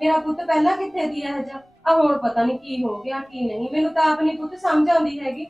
ਮੇਰਾ ਪੁੱਤ ਪਹਿਲਾਂ ਕਿੱਥੇ ਦੀ ਇਹ ਜਾ? ਆ ਹੁਣ ਪਤਾ ਨਹੀਂ ਕੀ ਹੋ ਗਿਆ, ਕੀ ਨਹੀਂ। ਮੈਨੂੰ ਤਾਂ ਆਪਣੀ ਪੁੱਤ ਸਮਝ ਆਉਂਦੀ ਹੈਗੀ।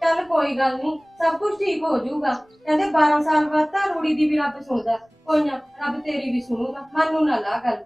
ਚੱਲ ਕੋਈ ਗੱਲ ਨਹੀਂ ਸਭ ਕੁਝ ਠੀਕ ਹੋ ਜਾਊਗਾ। ਕਹਿੰਦੇ 12 ਸਾਲ ਬਾਅਦ ਤਾਂ ਰੂੜੀ ਦੀ ਵੀ ਰੱਬ ਸੁਣਦਾ। ਕੋਈ ਨਾ, ਰੱਬ ਤੇਰੀ ਵੀ ਸੁਣੂਗਾ। ਮਨ ਨੂੰ ਨਾ ਲਾ ਗੱਲ।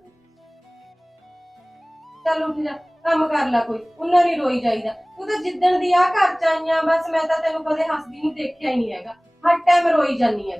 ਚੱਲ ਉੱਠ ਜਾ, ਕੰਮ ਕਰ ਲੈ ਕੋਈ। ਉਹਨਾਂ ਨਹੀਂ ਰੋਈ ਜਾਈਦਾ। ਤੂੰ ਤਾਂ ਜਿੱਦਣ ਦੀ ਆ ਘਰ ਚ ਆਈਆਂ ਬਸ ਮੈਂ ਤਾਂ ਤੈਨੂੰ ਕਦੇ ਹੱਸਦੀ ਨੂੰ, ਦੇਖਿਆ ਹੀ ਨਹੀਂ ਹੈਗਾ। ਹਰ ਟਾਈਮ ਰੋਈ ਜਾਂਦੀ ਹੈ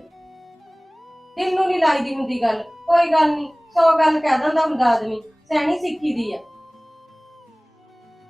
ਦਿਲ ਨੂੰ ਨਹੀਂ ਲਾਈਦੀ ਹੁੰਦੀ ਗੱਲ। ਕੋਈ ਗੱਲ ਨਹੀਂ ਸੌ ਗੱਲ ਕਹਿ ਦਿੰਦਾ ਹੁੰਦਾ ਆਦਮੀ ਸਹਿਣੀ ਸਿੱਖੀ ਦੀ ਆ।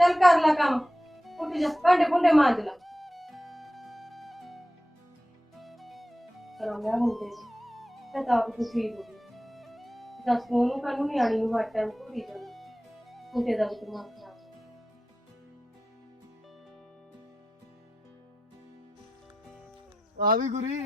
ਚੱਲ ਕਰ ਲੈ ਕੰਮ ਉੱਠ ਜਾ ਭਾਂਡੇ ਭੁੰਡੇ ਮਾਂਜ ਲੈ। ਕਰਾਂਗਾ ਹੁੰਦੇ ਸੀ ਮੈਂ ਤਾਂ ਆਪ ਖੁਸ਼ੀ ਹੋ ਗਈ। ਦੱਸ ਤੂੰ ਉਹਨੂੰ ਕਾਹਨੂੰ ਨਿਆਣੀ ਨੂੰ ਹਰ ਟਾਈਮ ਭੁੱਲੀ ਜਾਂਦੀ ਮੁੰਡੇ ਦਾ ਵੀ ਦਿਮਾਗ ਖਰਾਬ। ਆ ਵੀ ਗੁਰੀ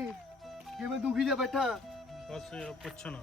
ਕਿਵੇਂ ਦੁਖੀ ਜਾ ਬੈਠਾ? ਬਸ ਯਾਰ ਪੁੱਛਣਾ।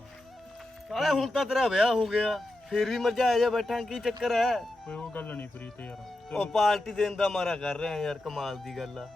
ਸਾਲੇ ਹੁਣ ਤਾਂ ਤੇਰਾ ਵਿਆਹ ਹੋ ਗਿਆ। ਫੇਰ ਵੀ ਮਰਜਾਇਆ ਜਾ ਬੈਠਾ ਕੀ ਚੱਕਰ ਹੈ? ਕੋਈ ਉਹ ਗੱਲ ਨਹੀਂ ਪ੍ਰੀਤ ਯਾਰ। ਉਹ ਪਾਰਟੀ ਦੇਣ ਦਾ ਮਾਰਾ ਕਰ ਰਿਹਾ ਯਾਰ ਕਮਾਲ ਦੀ ਗੱਲ ਆ।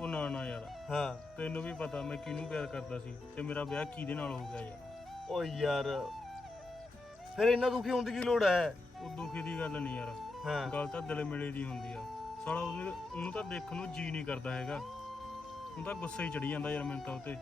ਉਹ ਨਾ ਨਾ ਯਾਰ। ਹਾਂ। ਤੈਨੂੰ ਵੀ ਪਤਾ ਮੈਂ ਕਿਹਨੂੰ ਪਿਆਰ ਕਰਦਾ ਸੀ ਤੇ ਮੇਰਾ ਵਿਆਹ ਕਿਹਦੇ ਨਾਲ ਹੋ ਗਿਆ ਯਾਰ। ਓ ਯਾਰ ਫਿਰ ਇੰਨਾ ਦੁਖੀ ਹੋਣ ਦੀ ਕੀ ਲੋੜ ਹੈ? ਉਹ ਦੁਖੀ ਦੀ ਗੱਲ ਨਹੀਂ ਯਾਰ। ਹਾਂ। ਗੱਲ ਤਾਂ ਦਿਲ ਮਿਲੇ ਦੀ ਹੁੰਦੀ ਆ। ਸਾਲਾ ਉਹਨੇ ਉਹਨੂੰ ਤਾਂ ਦੇਖਣ ਨੂੰ ਜੀ ਨਹੀਂ ਕਰਦਾ ਹੈਗਾ। ਉਹ ਤਾਂ ਗੁੱਸਾ ਹੀ ਚੜੀ ਜਾਂਦਾ ਯਾਰ ਮੈਨੂੰ ਤਾਂ ਉਤੇ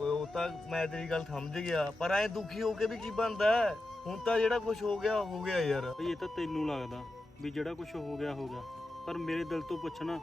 ਓਏ ਉਹ ਤਾਂ ਮੈਂ ਤੇਰੀ ਗੱਲ ਸਮਝ ਗਿਆ ਪਰ ਐ ਦੁਖੀ ਹੋ ਕੇ ਵੀ ਕੀ ਬਣਦਾ ਹੈ? ਹੁਣ ਤਾਂ ਜਿਹੜਾ ਕੁਝ ਹੋ ਗਿਆ ਹੋ ਗਿਆ ਯਾਰ। ਭਈ ਇਹ ਤਾਂ ਤੈਨੂੰ ਲੱਗਦਾ ਵੀ ਜਿਹੜਾ ਕੁਝ ਹੋ ਗਿਆ ਹੋ ਗਿਆ। ਪਰ ਮੇਰੇ ਦਿਲ ਤੋਂ ਪੁੱਛਣਾ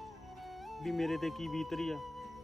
ਵੀ ਮੇਰੇ ਤੇ ਕੀ ਬੀਤ ਰਹੀ ਆ।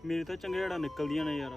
ਮੇਰੇ ਤਾਂ ਚੰਗਿਆੜਾ ਨਿਕਲਦੀਆਂ ਨੇ ਯਾਰ।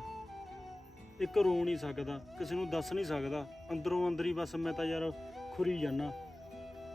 ਇੱਕ ਰੋ ਨਹੀਂ ਸਕਦਾ ਕਿਸੇ ਨੂੰ ਦੱਸ ਨਹੀਂ ਸਕਦਾ। ਅੰਦਰੋਂ ਅੰਦਰ ਹੀ ਬਸ ਮੈਂ ਤਾਂ ਯਾਰ ਖੁਰੀ ਜਾਨਾ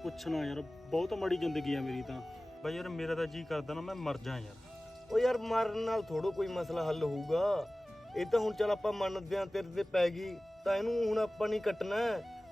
ਪੁੱਛਣਾ ਯਾਰ ਬਹੁਤ ਮਾੜੀ ਜ਼ਿੰਦਗੀ ਆ ਮੇਰੀ ਤਾਂ। ਬਈ ਯਾਰ ਮੇਰਾ ਤਾਂ ਜੀ ਕਰਦਾ ਨਾ ਮੈਂ ਮਰ ਜਾ ਯਾਰ। ਓ ਯਾਰ ਮਰਨ ਨਾਲ ਥੋੜੋ ਕੋਈ ਮਸਲਾ ਹੱਲ ਹੋਊਗਾ। ਇਹ ਤਾਂ ਹੁਣ ਚੱਲ ਆਪਾਂ ਮੰਨਦੇ ਆਂ ਤੇਰੇ ਤੇ ਪੈ ਗਈ ਤਾਂ ਇਹਨੂੰ ਹੁਣ ਆਪਾਂ ਨਹੀਂ ਕੱਟਣਾ।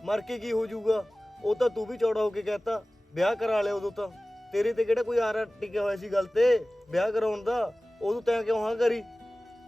ਮਰ ਕੇ ਕੀ ਹੋ ਜਾਊਗਾ? ਉਹ ਤਾਂ ਤੂੰ ਵੀ ਚੌੜਾ ਹੋ ਕੇ ਕਹਤਾ ਵਿਆਹ ਕਰਾ ਲਿਆ ਉਦੋਂ ਤਾਂ। ਤੇਰੇ ਤੇ ਕਿਹੜਾ ਕੋਈ ਆਰਾ ਟਿਕਿਆ ਹੋਇਆ ਸੀ ਗੱਲ ਤੇ ਵਿਆਹ ਕਰਾਉਣ ਦਾ? ਉਦੋਂ ਤੈਂ ਕਿਉਂ ਹਾਂ ਕਰੀ?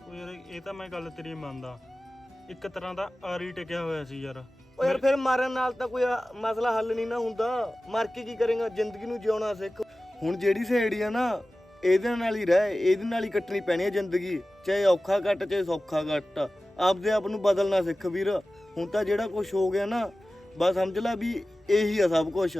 ਉਹ ਯਾਰ ਇਹ ਤਾਂ ਮੈਂ ਗੱਲ ਤੇਰੀ ਮੰਨਦਾ। ਇੱਕ ਤਰ੍ਹਾਂ ਦਾ ਆਰੀ ਟਿਕਿਆ ਹੋਇਆ ਸੀ ਯਾਰ। ਓ ਯਾਰ ਫਿਰ ਮਰਨ ਨਾਲ ਤਾਂ ਕੋਈ ਆ- ਮਸਲਾ ਹੱਲ ਨਹੀਂ ਨਾ ਹੁੰਦਾ। ਮਰ ਕੇ ਕੀ ਕਰੇਗਾ? ਜ਼ਿੰਦਗੀ ਨੂੰ ਜਿਉਣਾ ਸਿੱਖ। ਹੁਣ ਜਿਹੜੀ ਸਹੇੜੀ ਆ ਨਾ ਇਹਦੇ ਨਾਲ ਹੀ ਰਹਿ, ਇਹਦੇ ਨਾਲ ਹੀ ਕੱਟਣੀ ਪੈਣੀ ਹੈ ਜ਼ਿੰਦਗੀ, ਚਾਹੇ ਔਖਾ ਕੱਟ, ਚਾਹੇ ਸੌਖਾ ਕੱਟ। ਆਪਦੇ ਆਪ ਨੂੰ ਬਦਲਣਾ ਸਿੱਖ ਵੀਰ। ਹੁਣ ਤਾਂ ਜਿਹੜਾ ਕੁਝ ਹੋ ਗਿਆ ਨਾ, ਬਸ ਸਮਝ ਲੈ ਵੀ ਇਹੀ ਆ ਸਭ ਕੁਝ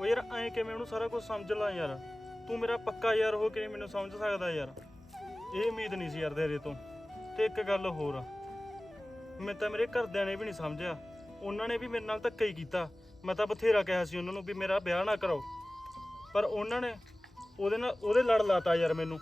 ਉਹ ਯਾਰ ਐਂ ਕਿਵੇਂ ਉਹਨੂੰ ਸਾਰਾ ਕੁਝ ਸਮਝ ਲਾ ਯਾਰ। ਤੂੰ ਮੇਰਾ ਪੱਕਾ ਯਾਰ ਹੋ ਕੇ ਮੈਨੂੰ ਸਮਝ ਸਕਦਾ ਯਾਰ। ਇਹ ਉਮੀਦ ਨਹੀਂ ਸੀ ਯਾਰ ਤੇਰੇ ਤੋਂ। ਤੇ ਇੱਕ ਗੱਲ ਹੋਰ ਆ। ਮੈਂ ਤਾਂ ਮੇਰੇ ਘਰਦਿਆਂ ਨੇ ਵੀ ਨਹੀਂ ਸਮਝਿਆ। ਉਹਨਾਂ ਨੇ ਵੀ ਮੇਰੇ ਨਾਲ ਧੱਕਾ ਹੀ ਕੀਤਾ। ਮੈਂ ਤਾਂ ਬਥੇਰਾ ਕਿਹਾ ਸੀ ਉਹਨਾਂ ਨੂੰ ਵੀ ਮੇਰਾ ਵਿਆਹ ਨਾ ਕਰਾਓ। ਪਰ ਉਹਨਾਂ ਨੇ ਉਹਦੇ ਨਾਲ ਉਹਦੇ ਲੜ ਲਾਤਾ ਯਾਰ ਮੈਨੂੰ।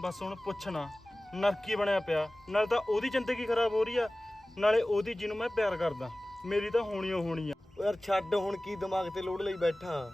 ਬਸ ਹੁਣ ਪੁੱਛਣਾ ਨਰਕੀ ਬਣਿਆ ਪਿਆ। ਨਾਲ ਤਾਂ ਉਹਦੀ ਜ਼ਿੰਦਗੀ ਖਰਾਬ ਹੋ ਰਹੀ ਆ ਨਾਲੇ ਉਹਦੀ ਜਿਹਨੂੰ ਮੈਂ ਪਿਆਰ ਕਰਦਾ। ਮੇਰੀ ਤਾਂ ਹੋਣੀ ਓ ਹੋਣੀ ਆ। ਓ ਯਾਰ ਛੱਡ ਹੁਣ ਕੀ ਦਿਮਾਗ ਤੇ ਲੋੜ ਲਈ ਬੈਠਾ?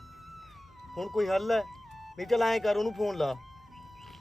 ਹੁਣ ਕੋਈ ਹੱਲ ਹੈ? ਨਹੀਂ ਚੱਲ ਐਂ ਕਰ ਉਹਨੂੰ ਫੋਨ ਲਾ।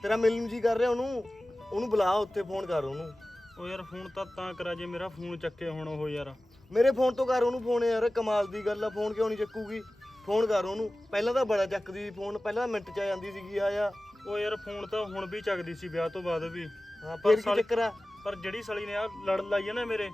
ਤੇਰਾ ਮਿਲਣ ਨੂੰ ਜੀ ਕਰ ਰਿਹਾ ਉਹਨੂੰ ਉਹਨੂੰ ਬੁਲਾ ਉੱਥੇ ਫੋਨ ਕਰ ਉਹਨੂੰ। ਉਹ ਯਾਰ ਫੋਨ ਤਾਂ ਤਾਂ ਕਰਾ ਜੇ ਮੇਰਾ ਫੋਨ ਚੱਕੇ ਹੁਣ ਉਹ ਯਾਰ। ਮੇਰੇ ਫੋਨ ਤੋਂ ਕਰ ਉਹਨੂੰ ਫੋਨ ਯਾਰ ਕਮਾਲ ਦੀ ਗੱਲ ਆ ਫੋਨ ਕਿਉਂ ਨਹੀਂ ਚੱਕੂਗੀ? ਫੋਨ ਕਰ ਉਹਨੂੰ ਪਹਿਲਾਂ ਤਾਂ ਬੜਾ ਚੱਕਦੀ ਸੀ ਫੋਨ ਪਹਿਲਾਂ ਤਾਂ ਮਿੰਟ ਚ ਆ ਜਾਂਦੀ ਸੀਗੀ ਆਇਆ ਉਹ ਯਾਰ ਫੋਨ ਤਾਂ ਹੁਣ ਵੀ ਚੱਕਦੀ ਸੀ ਵਿਆਹ ਤੋਂ ਬਾਅਦ ਵੀ। ਹਾਂ ਪਰ ਫੇਰ ਕੀ ਸਾਲੀ- ਚੱਕਰ ਆ? ਪਰ ਜਿਹੜੀ ਸਲੀ ਨੇ ਆ ਲੜ ਲਾਈ ਆ ਨਾ ਮੇਰੇ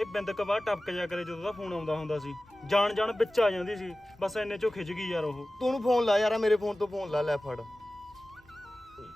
ਇਹ ਬਿੰਦ ਕਬਾਹ ਟਪਕ ਜਾ ਕਰੇ ਜਦੋਂ ਦਾ ਫੋਨ ਆਉਂਦਾ ਹੁੰਦਾ ਸੀ। ਜਾਣ ਜਾਣ ਵਿੱਚ ਆ ਜਾਂਦੀ ਸੀ ਬਸ ਇੰਨੇ ਚੋਂ ਖਿੱਚ ਗਈ ਯਾਰ ਉਹ। ਤੂੰ ਉਹਨੂੰ ਫੋਨ ਲਾ ਯਾਰ ਮੇਰੇ ਫੋਨ ਤੋਂ ਫੋਨ ਲਾ ਲੈ ਫੜ।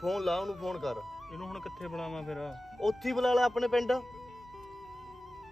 ਫੋਨ ਲਾ ਉਹਨੂੰ ਫੋਨ ਕਰ। ਇਹਨੂੰ ਹੁਣ ਕਿੱਥੇ ਬੁਲਾਵਾਂ ਫਿਰ? ਉੱਥੇ ਹੀ ਬੁਲਾ ਲੈ ਆਪਣੇ ਪਿੰਡ।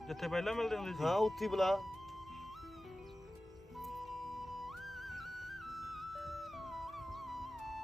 ਜਿੱਥੇ ਪਹਿਲਾਂ ਮਿਲਦੇ ਹੁੰਦੇ ਸੀ। ਹਾਂ ਉੱਥੇ ਹੀ ਬੁਲਾ।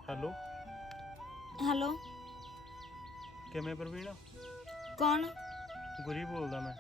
ਹੈਲੋ। ਹੈਲੋ। ਕਿਵੇਂ ਪ੍ਰਵੀਨ? ਕੌਣ? ਗੁਰੀ ਬੋਲਦਾ ਮੈਂ।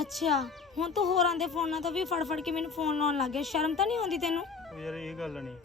ਅੱਛਾ ਹੁਣ ਤੂੰ ਹੋਰਾਂ ਦੇ ਫੋਨਾਂ ਤੋਂ ਵੀ ਫੜ ਫੜ ਕੇ ਮੈਨੂੰ ਫੋਨ ਲਾਉਣ ਲੱਗ ਗਿਆ। ਸ਼ਰਮ ਤਾਂ ਨਹੀਂ ਆਉਂਦੀ ਤੈਨੂੰ? ਉਹ ਯਾਰ ਇਹ ਗੱਲ ਨਹੀਂ।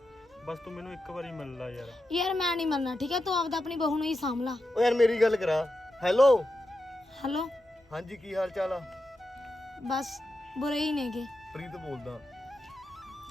ਬਸ ਤੂੰ ਮੈਨੂੰ ਇੱਕ ਵਾਰੀ ਮਿਲ ਲੈ ਯਾਰ। ਯਾਰ ਮੈਂ ਨਹੀਂ ਮੰਨਣਾ ਠੀਕ ਹੈ? ਤੂੰ ਆਪਦਾ ਆਪਣੀ ਬਹੂ ਨੂੰ ਹੀ ਸਾਂਭ ਲਾ। ਓ ਯਾਰ ਮੇਰੀ ਗੱਲ ਕਰਾ। ਹੈਲੋ। ਹੈਲੋ। ਹਾਂਜੀ ਕੀ ਹਾਲ ਚਾਲ ਆ? ਬਸ ਬੁਰੇ ਹੀ ਨੇਗੇ। ਪ੍ਰੀਤ ਬੋਲਦਾ।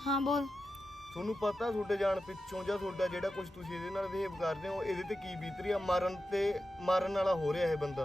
ਹਾਂ ਬੋਲ। ਤੁਹਾਨੂੰ ਪਤਾ ਤੁਹਾਡੇ ਜਾਣ ਪਿੱਛੋਂ ਜਾਂ ਤੁਹਾਡਾ ਜਿਹੜਾ ਕੁਝ ਤੁਸੀਂ ਇਹਦੇ ਨਾਲ ਬਿਹੇਵ ਕਰਦੇ ਹੋ ਇਹਦੇ ਤੇ ਕੀ ਬੀਤ ਰਹੀ ਆ? ਮਾਰਨ ਤੇ ਮਾਰਨ ਵਾਲਾ ਹੋ ਰਿਹਾ ਇਹ ਬੰਦਾ।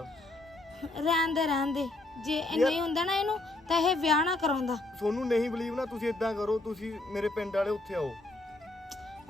ਰਹਿਣ ਦੇ ਰਹਿਣ ਦੇ ਜੇ ਇੰਨਾ ਹੁੰਦਾ ਨਾ ਇਹਨੂੰ ਤਾਂ ਇਹ ਵਿਆਹ ਨਾ ਕਰਾਉਂਦਾ। ਤੁਹਾਨੂੰ ਨਹੀਂ ਬਲੀਵ ਨਾ ਤੁਸੀਂ ਇਦਾਂ ਕਰੋ ਤੁਸੀਂ ਮੇਰੇ ਪਿੰਡ ਵਾਲੇ ਉੱਥੇ ਆਓ।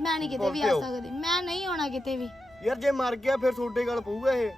ਮੈਂ ਨਹੀਂ ਕਿਤੇ ਵੀ ਆ। ਸਕਦੀ। ਮੈਂ ਨਹੀਂ ਆਉਣਾ ਕਿਤੇ ਵੀ। ਯਾਰ ਜੇ ਮਰ ਗਿਆ ਫਿਰ ਤੁਹਾਡੇ ਗੱਲ ਪਊਗਾ ਇਹ।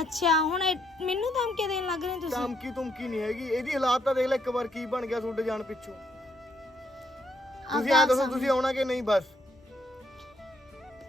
ਅੱਛਾ ਹੁਣ ਮੈਨੂੰ ਧਮਕੀ ਦੇਣ ਲੱਗ ਰਹੇ ਤੁਸੀਂ? ਧਮਕੀ ਧਮਕੀ ਨਹੀਂ ਹੈਗੀ। ਇਹਦੀ ਹਾਲਾਤ ਤਾਂ ਦੇਖ ਲੈ ਇੱਕ ਵਾਰ ਕੀ ਬਣ ਗਿਆ ਤੁਹਾਡੇ ਜਾਣ ਪਿੱਛੋਂ। ਤੁਸੀਂ ਆਪਦਾ ਆ ਦੱਸੋ ਤੁਸੀਂ ਆਉਣਾ ਕਿ ਨਹੀਂ ਬਸ?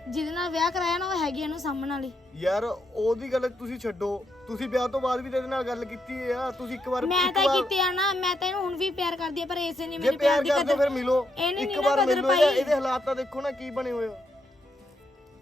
ਜਿਹਦੇ ਨਾਲ ਵਿਆਹ ਕਰਾਇਆ ਨਾ ਉਹ ਹੈਗੀ ਇਹਨੂੰ ਸਾਹਮਣ ਵਾਲੀ। ਯਾਰ ਉਹਦੀ ਗੱਲ ਤੁਸੀਂ ਛੱਡੋ। ਤੁਸੀਂ ਵਿਆਹ ਤੋਂ ਬਾਅਦ ਵੀ ਤਾਂ ਇਹਦੇ ਨਾਲ ਗੱਲ ਕੀਤੀ ਆ ਤੁਸੀਂ ਇੱਕ ਵਾਰ ਮੈਂ ਇੱਕ ਤਾਂ ਵਾਰ ਕੀਤੀ ਆ ਨਾ ਮੈਂ ਤਾਂ ਇਹਨੂੰ ਹੁਣ ਵੀ ਪਿਆਰ ਕਰਦੀ ਆ ਪਰ ਇਸੇ ਨੇ ਜੇ ਮੇਰੇ ਪਿਆਰ ਪਿਆਰ ਦੀ ਕਰਦੇ ਹੋ ਕਦਰ ਫਿਰ ਮਿਲੋ। ਇਹਨੇ ਇੱਕ ਨੀ ਨਾ ਵਾਰ ਕਦਰ ਮਿਲੋ ਇਹਦੇ- ਪਾਈ। ਇਹਦੇ ਹਾਲਾਤ ਤਾਂ ਦੇਖੋ ਨਾ ਕੀ ਬਣੇ ਹੋਏ ਆ।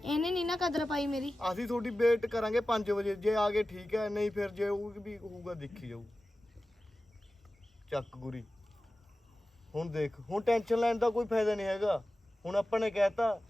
ਇਹਨੇ ਨਹੀਂ ਨਾ ਕਦਰ ਪਾਈ ਮੇਰੀ। ਅਸੀਂ ਤੁਹਾਡੀ ਵੇਟ ਕਰਾਂਗੇ 5 ਵਜੇ ਜੇ ਆ ਗਏ ਠੀਕ ਹੈ ਨਹੀਂ ਫਿਰ ਜੇ ਉਹ ਵੀ ਹੋਊਗਾ ਦੇਖੀ ਜਾਊ। ਚੱਕ ਗੁਰੀ। ਹੁਣ ਦੇਖ ਹੁਣ ਟੈਨਸ਼ਨ ਲੈਣ ਦਾ ਕੋਈ ਫਾਇਦਾ ਨਹੀਂ ਹੈਗਾ। ਹੁਣ ਆਪਾਂ ਨੇ ਕਹਿਤਾ।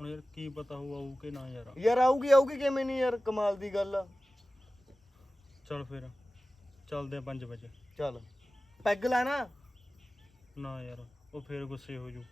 ਹੁਣ ਯਾਰ ਕੀ ਪਤਾ ਹੋਊ ਆਊ ਕਿ ਨਾ ਯਾਰ। ਯਾਰ ਆਊਗੀ ਆਊਗੀ ਕਿਵੇਂ ਨਹੀਂ ਯਾਰ ਕਮਾਲ ਦੀ ਗੱਲ ਆ। ਚੱਲ ਫਿਰ ਚੱਲਦੇ ਆ 5 ਵਜੇ। ਚੱਲ। ਪੈਗ ਲੈਣਾ ਨਾ। ਯਾਰ ਉਹ ਫੇਰ ਗੁੱਸੇ ਹੋ ਜੂ।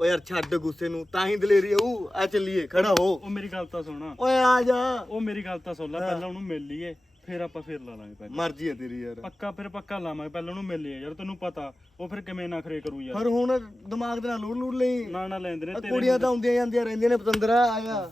ਓ ਯਾਰ ਛੱਡ ਗੁੱਸੇ ਨੂੰ ਤਾਂ ਹੀ ਦਲੇਰੀ ਆਊ। ਆ ਚੱਲੀਏ ਖੜਾ ਹੋ। ਉਹ ਮੇਰੀ ਗੱਲ ਤਾਂ ਸੁਣ। ਓਏ ਆ ਜਾ। ਉਹ ਮੇਰੀ ਗੱਲ ਤਾਂ ਸੁਣ ਲੈ ਪਹਿਲਾਂ ਉਹਨੂੰ ਮਿਲ ਲਈਏ। ਫਿਰ ਆਪਾਂ ਫਿਰ ਲਾ ਲਾਂਗੇ ਪੈਗ। ਮਰਜ਼ੀ ਹੈ ਤੇਰੀ ਯਾਰ। ਪੱਕਾ ਫਿਰ ਪੱਕਾ ਲਾਵਾਂਗੇ ਪਹਿਲਾਂ ਉਹਨੂੰ ਮਿਲ ਯਾਰ ਤੈਨੂੰ ਪਤਾ ਉਹ ਫਿਰ ਕਿਵੇਂ ਨਖਰੇ ਕਰੂ ਯਾਰ। ਪਰ ਹੁਣ ਦਿਮਾਗ ਦੇ ਨਾਲ ਲੂੜ ਲੂੜ ਲਈ। ਨਾ ਨਾ ਲੈਂਦੇ ਨੇ ਤੇਰੇ ਕੁੜੀਆਂ ਤਾਂ ਆਉਂਦੀਆਂ ਜਾਂਦੀਆਂ ਰਹਿੰਦੀਆਂ ਨੇ ਪਤੰਦਰਾ ਆਇਆ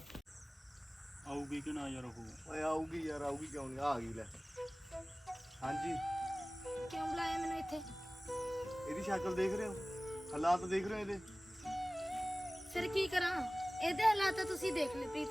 ਆਊਗੀ ਕਿ ਨਾ ਯਾਰ ਉਹ? ਓਏ ਆਊਗੀ ਯਾਰ ਆਊਗੀ ਕਿਉਂ ਨਹੀਂ? ਆ ਗਈ ਲੈ। ਹਾਂਜੀ। ਕਿਉਂ ਬੁਲਾਇਆ ਮੈਨੂੰ ਇੱਥੇ? ਇਹਦੀ ਸ਼ਕਲ ਦੇਖ ਰਹੇ ਹੋ? ਹਾਲਾਤ ਦੇਖ ਰਹੇ ਹੋ ਇਹਦੇ? ਫਿਰ ਕੀ ਕਰਾਂ? ਇਹਦੇ ਹਾਲਾਤ ਤਾਂ ਤੁਸੀਂ ਦੇਖ ਲਏ ਪ੍ਰੀਤ।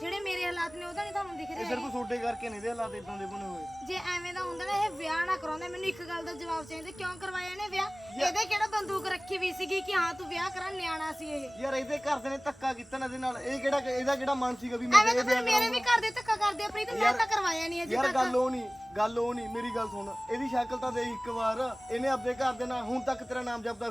ਜਿਹੜੇ ਮੇਰੇ ਹਾਲਾਤ ਨੇ ਉਹਦਾ ਨਹੀਂ ਤੁਹਾਨੂੰ ਦਿਖ ਇਹ ਰਿਹਾ। ਸਿਰਫ ਛੋਟੇ ਕਰਕੇ ਨਹੀਂ ਇਹਦੇ ਹਾਲਾਤ ਇਦਾਂ ਦੇ ਬਣੇ ਹੋਏ। ਜੇ ਐਵੇਂ ਦਾ ਹੁੰਦਾ ਨਾ ਇਹ ਵਿਆਹ ਨਾ ਕਰਾਉਂਦਾ। ਮੈਨੂੰ ਇੱਕ ਗੱਲ ਦਾ ਜਵਾਬ ਚਾਹੀਦਾ ਕਿਉਂ ਕਰਵਾਇਆ ਇਹਨੇ ਵਿਆਹ? ਇਹਦੇ ਕਿਹੜਾ ਬੰਦੂਕ ਰੱਖੀ ਵੀ ਸੀਗੀ ਕਿ ਹਾਂ ਤੂੰ ਵਿਆਹ ਕਰਾ ਨਿਆਣਾ ਸੀ ਇਹ। ਯਾਰ ਇਹਦੇ ਘਰ ਦੇ ਨੇ ਧੱਕਾ ਕੀਤਾ ਨਾ ਇਹਦੇ ਨਾਲ। ਇਹ ਕਿਹੜਾ ਇਹਦਾ ਕਿਹੜਾ ਮਨ ਸੀਗਾ ਵੀ ਮੈਂ ਐਵੇਂ ਤਾਂ ਫਿਰ ਮੇਰੇ ਵੀ ਘਰ ਦੇ ਧੱਕਾ ਕਰਦੇ ਆ ਪ੍ਰੀਤ ਮੈਂ ਤਾਂ ਕਰਵਾਇਆ ਨਹੀਂ ਅਜੇ ਯਾਰ ਤੱਕ। ਗੱਲ ਉਹ ਨਹੀਂ ਗੱਲ ਉਹ ਨਹੀਂ ਮੇਰੀ ਗੱਲ ਸੁਣ। ਇਹਦੀ ਸ਼ਕਲ ਤਾਂ ਦੇਖ ਇੱਕ ਵਾਰ। ਇਹਨੇ ਆਪਣੇ ਘਰ ਦੇ ਨਾਲ ਹੁਣ ਤੱਕ ਤੇਰਾ ਨਾਮ ਜਪਦਾ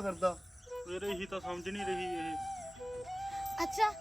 ਫਿਰਦਾ। ਯਾਰ ਇਹੀ ਤਾਂ ਸਮਝ ਨਹੀਂ ਰਹੀ ਇਹ। ਅੱਛਾ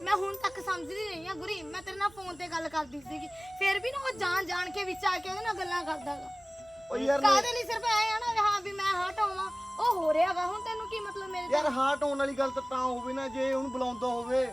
ਮੈਂ ਹੁਣ ਤੱਕ ਸਮਝਦੀ ਨਹੀਂ ਆ ਗੁਰੀ ਮੈਂ ਤੇਰੇ ਨਾਲ ਫੋਨ ਤੇ ਗੱਲ ਕਰਦੀ ਸੀਗੀ। ਫਿਰ ਵੀ ਨਾ ਉਹ ਜਾਣ ਜਾਣ ਕੇ ਵਿੱਚ ਆ ਕੇ ਉਹਦੇ ਨਾਲ ਗੱਲਾਂ ਕਰਦਾਗਾ ਓ ਯਾਰ ਕਾਹਦੇ ਲਈ ਸਿਰਫ ਐ ਆ ਨਾ ਵੀ ਹਾਂ ਵੀ ਮੈਂ ਹਟ ਆਵਾਂ ਉਹ ਹੋ ਰਿਹਾ ਵਾ। ਹੁਣ ਤੈਨੂੰ ਕੀ ਮਤਲਬ ਮੇਰੇ ਯਾਰ ਹਾਰਟ ਆਉਣ ਵਾਲੀ ਗੱਲ ਤਾਂ ਤਾਂ ਹੋਵੇ ਨਾ ਜੇ ਉਹਨੂੰ ਬੁਲਾਉਂਦਾ ਹੋਵੇ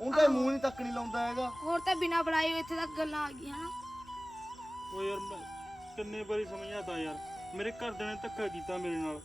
ਉਹਨੂੰ ਤਾਂ ਮੂੰਹ ਨਹੀਂ ਤੱਕ ਨਹੀਂ ਲਾਉਂਦਾ ਹੈਗਾ। ਹੋਰ ਤਾਂ ਬਿਨਾ ਬੁਲਾਏ ਹੋਏ ਇੱਥੇ ਤੱਕ ਗੱਲਾਂ ਆ ਗਈਆਂ ਨਾ ਉਹ ਯਾਰ ਮੈਂ ਕਿੰਨੇ ਵਾਰੀ ਸਮਝਾਤਾ ਯਾਰ ਮੇਰੇ ਘਰਦਿਆਂ ਨੇ ਧੱਕਾ ਕੀਤਾ ਮੇਰੇ ਨਾਲ।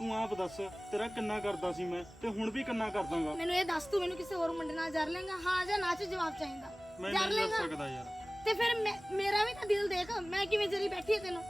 ਤੂੰ ਆਪ ਦੱਸ ਤੇਰਾ ਕਿੰਨਾ ਕਰਦਾ ਸੀ ਮੈਂ ਤੇ ਹੁਣ ਵੀ ਕਿੰਨਾ ਕਰਦਾਗਾ? ਮੈਨੂੰ ਇਹ ਦੱਸ ਤੂੰ ਮੈਨੂੰ ਕਿਸੇ ਹੋਰ ਮੁੰਡੇ ਨਾਲ ਜਰ ਲੇਗਾ ਹਾਂ ਜਾਂ ਨਾ ਚ ਜਵਾਬ ਚਾਹੀਦਾ। ਮੈਂ ਜਰ ਨਹੀਂ ਲੇਗਾ ਕਰ ਸਕਦਾ ਯਾਰ। ਤੇ ਫਿਰ ਮੈਂ- ਮੇਰਾ ਵੀ ਤਾਂ ਦਿਲ ਦੇਖ ਮੈਂ ਕਿਵੇਂ ਜਰੀ ਬੈਠੀ ਆ ਤੈਨੂੰ?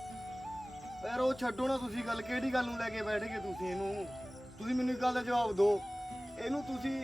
ਯਾਰ ਉਹ ਛੱਡੋ ਨਾ ਤੁਸੀਂ ਗੱਲ ਕਿਹੜੀ ਗੱਲ ਨੂੰ ਲੈ ਕੇ ਬੈਠ ਗਏ ਤੁਸੀਂ ਇਹਨੂੰ? ਤੁਸੀਂ ਮੈਨੂੰ ਇੱਕ ਗੱਲ ਦਾ ਜਵਾਬ ਦਿਓ। ਇਹਨੂੰ ਤੁਸੀਂ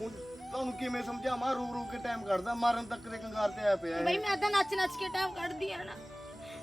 ਹੁਣ ਤੁਹਾਨੂੰ ਕਿਵੇਂ ਸਮਝਾਵਾਂ? ਰੋ ਰੋ ਕੇ ਟਾਈਮ ਕੱਢਦਾ ਮਾਰਨ ਤੱਕ ਦੇ ਕੰਗਾਰ ਤੇ ਆਇਆ ਪਿਆ ਬਈ ਇਹ। ਮੈਂ ਤਾਂ ਨੱਚ ਨੱਚ ਕੇ ਟਾਈਮ ਕੱਢਦੀ ਆ ਨਾ।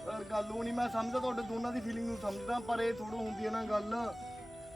ਗੱਲ ਉਹ ਨਹੀਂ ਮੈਂ ਸਮਝਦਾ ਤੁਹਾਡੇ ਦੋਨਾਂ ਦੀ ਫੀਲਿੰਗ ਨੂੰ ਸਮਝਦਾ ਪਰ ਇਹ ਥੋੜੋ ਹੁੰਦੀ ਹੈ ਨਾ ਗੱਲ।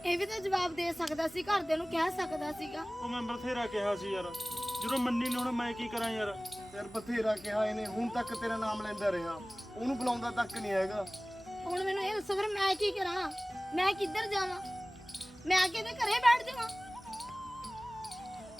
ਇਹ ਵੀ ਤਾਂ ਜਵਾਬ ਦੇ ਸਕਦਾ ਸੀ ਘਰਦਿਆਂ ਨੂੰ ਕਹਿ ਸਕਦਾ ਸੀਗਾ। ਉਹ ਮੈਂ ਬਥੇਰਾ ਕਿਹਾ ਸੀ ਯਾਰ। ਜਦੋਂ ਮੰਨੀ ਨਹੀਂ ਹੁਣ ਮੈਂ ਕੀ ਕਰਾਂ ਯਾਰ? ਯਾਰ ਬਥੇਰਾ ਕਿਹਾ ਇਹਨੇ ਹੁਣ ਤੱਕ ਤੇਰਾ ਨਾਮ ਲੈਂਦਾ ਰਿਹਾ। ਉਹਨੂੰ ਬੁਲਾਉਂਦਾ ਤੱਕ ਨਹੀਂ ਹੈਗਾ। ਹੁਣ ਮੈਨੂੰ ਇਹ ਦੱਸੋ ਫਿਰ ਮੈਂ ਕੀ ਕਰਾਂ? ਮੈਂ ਕਿੱਧਰ ਜਾਵਾਂ? ਮੈਂ ਆ ਕੇ ਤੇ ਘਰੇ ਬੈਠ ਜਾਵਾਂ?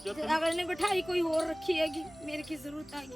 ਜਦ ਜੇ ਅਗਲੇ ਨੇ ਬਿਠਾਈ ਕੋਈ ਹੋਰ ਰੱਖੀ ਹੈਗੀ ਮੇਰੀ ਕੀ ਜ਼ਰੂਰਤ ਹੈਗੀ?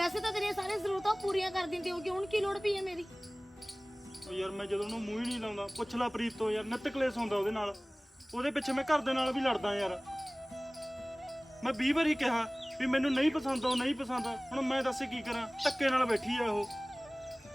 ਵੈਸੇ ਤਾਂ ਤੇਰੀਆਂ ਸਾਰੀਆਂ ਜ਼ਰੂਰਤਾਂ ਪੂਰੀਆਂ ਕਰ ਦਿੰਦੀ ਹੋਗੀ ਹੁਣ ਕੀ ਲੋੜ ਪਈ ਹੈ ਮੇਰੀ? ਉਹ ਯਾਰ ਮੈਂ ਜਦੋਂ ਉਹਨੂੰ ਮੂੰਹ ਹੀ ਨਹੀਂ ਲਾਉਂਦਾ ਪੁੱਛ ਲੈ ਪ੍ਰੀਤ ਤੋਂ ਯਾਰ ਨਿੱਤ ਕਲੇਸ਼ ਹੁੰਦਾ ਉਹਦੇ ਨਾਲ। ਉਹਦੇ ਪਿੱਛੇ ਮੈਂ ਘਰ ਦੇ ਨਾਲ ਵੀ ਲੜਦਾ ਯਾਰ। ਮੈਂ 20 ਵਾਰੀ ਕਿਹਾ ਵੀ ਮੈਨੂੰ ਨਹੀਂ ਪਸੰਦ ਉਹ ਨਹੀਂ ਪਸੰਦ ਹੁਣ ਮੈਂ ਦੱਸ ਕੀ ਕਰਾਂ? ਧੱਕੇ ਨਾਲ ਬੈਠੀ ਆ ਉਹ।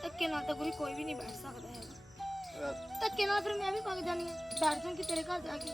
ਧੱਕੇ ਨਾਲ ਤਾਂ ਕੋਈ ਕੋਈ ਵੀ ਨਹੀਂ ਬੈਠ ਸਕਦਾ ਹੈਗਾ। ਧੱਕੇ ਨਾਲ ਫਿਰ ਮੈਂ ਵੀ ਭੱਗ ਜਾਣੀ ਆ ਬੈਠ ਜਾਊਂਗੀ ਤੇਰੇ ਘਰ ਜਾ ਕੇ।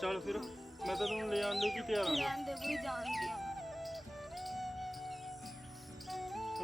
ਚੱਲ ਫਿਰ ਮੈਂ ਤਾਂ ਤੈਨੂੰ ਲੈ ਆਉਣ ਲਈ ਵੀ ਤਿਆਰ ਹਾਂ ਲੈਣ ਦੇ ਬੁਰੀ ਜਾਣ ਦੀ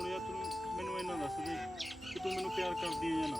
ਹੁਣ ਯਾਰ ਤੂੰ ਮੈਨੂੰ ਇਹਨਾਂ ਦੱਸ ਦੇ ਕਿ ਤੂੰ ਮੈਨੂੰ ਪਿਆਰ ਕਰਦੀ ਹੈ ਜਾਂ ਨਾ।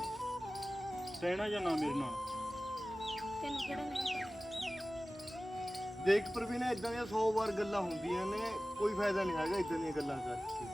ਰਹਿਣਾ ਜਾਂ ਨਾ ਮੇਰੇ ਨਾਲ। ਤੈਨੂੰ ਕਿਹੜਾ ਨਹੀਂ ਪਤਾ? ਦੇਖ ਪ੍ਰਵੀਨ ਇਦਾਂ ਦੀਆਂ 100 ਵਾਰ ਗੱਲਾਂ ਹੁੰਦੀਆਂ ਨੇ ਕੋਈ ਫਾਇਦਾ ਨਹੀਂ ਹੈਗਾ ਇਦਾਂ ਦੀਆਂ ਗੱਲਾਂ ਕਰਕੇ।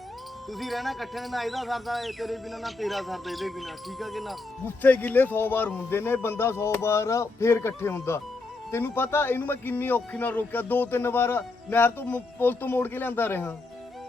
ਤੁਸੀਂ ਰਹਿਣਾ ਇਕੱਠੇ ਨੇ ਨਾ ਇਹਦਾ ਸਰਦਾ ਇਹ ਤੇਰੇ ਬਿਨਾ ਨਾ ਤੇਰਾ ਸਰਦਾ ਇਹਦੇ ਬਿਨਾ ਠੀਕ ਆ ਕਿ ਨਾ? ਗੁੱਸੇ ਗਿੱਲੇ 100 ਵਾਰ ਹੁੰਦੇ ਨੇ ਬੰਦਾ 100 ਵਾਰ ਫੇਰ ਇਕੱਠੇ ਹੁੰਦਾ। ਤੈਨੂੰ ਪਤਾ ਇਹਨੂੰ ਮੈਂ ਕਿੰਨੀ ਔਖੀ ਨਾਲ ਰੋਕਿਆ ਦੋ ਤਿੰਨ ਵਾਰ ਨਹਿਰ ਤੋਂ ਮੁ- ਪੁਲ ਤੋਂ ਮੋੜ ਕੇ ਲਿਆਂਦਾ ਰਿਹਾ।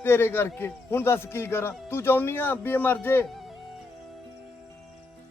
ਤੇਰੇ ਕਰਕੇ। ਹੁਣ ਦੱਸ ਕੀ ਕਰਾਂ? ਤੂੰ ਚਾਹੁੰਨੀ ਆ ਵੀ ਇਹ ਮਰ ਜੇ?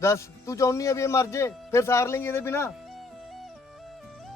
ਦੱਸ ਤੂੰ ਚਾਹੁੰਨੀ ਆ ਵੀ ਇਹ ਮਰ ਜੇ? ਫਿਰ ਸਾਰ ਲੇਂਗੇ ਇਹਦੇ ਬਿਨਾ?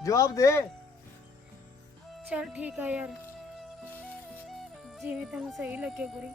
ਜਵਾਬ ਦੇ। ਚੱਲ ਠੀਕ ਆ ਯਾਰ। ਜਿਵੇਂ ਤੈਨੂੰ ਸਹੀ ਲੱਗੇ ਗੁਰੀ।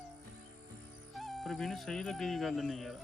ਪਰ ਵੀ ਨਹੀਂ ਸਹੀ ਲੱਗੀ ਦੀ ਗੱਲ ਨਹੀਂ ਯਾਰ।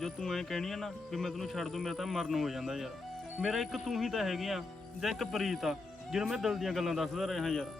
ਜੋ ਤੂੰ ਐ ਕਹਿਣੀ ਆ ਨਾ ਵੀ ਮੈਂ ਤੈਨੂੰ ਛੱਡ ਦੂੰ ਮੇਰਾ ਤਾਂ ਮਰਨ ਹੋ ਜਾਂਦਾ ਯਾਰ। ਮੇਰਾ ਇੱਕ ਤੂੰ ਹੀ ਤਾਂ ਹੈਗੀ ਆ ਜਾਂ ਇੱਕ ਪ੍ਰੀਤ ਆ ਜਿਹਨੂੰ ਮੈਂ ਦਿਲ ਦੀਆਂ ਗੱਲਾਂ ਦੱਸਦਾ ਰਿਹਾ ਯਾਰ।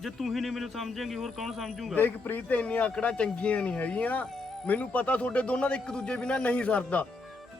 ਜੇ ਤੂੰ ਹੀ ਨਹੀਂ ਮੈਨੂੰ ਸਮਝੇਂਗੀ ਹੋਰ ਕੌਣ ਸਮਝੂਗਾ? ਦੇਖ ਪ੍ਰੀਤ ਇੰਨੀਆਂ ਆਕੜਾਂ ਚੰਗੀਆਂ ਨਹੀਂ ਹੈਗੀਆਂ ਮੈਨੂੰ ਪਤਾ ਤੁਹਾਡੇ ਦੋਨਾਂ ਦੇ ਇੱਕ ਦੂਜੇ ਬਿਨਾ ਨਹੀਂ ਸਰਦਾ।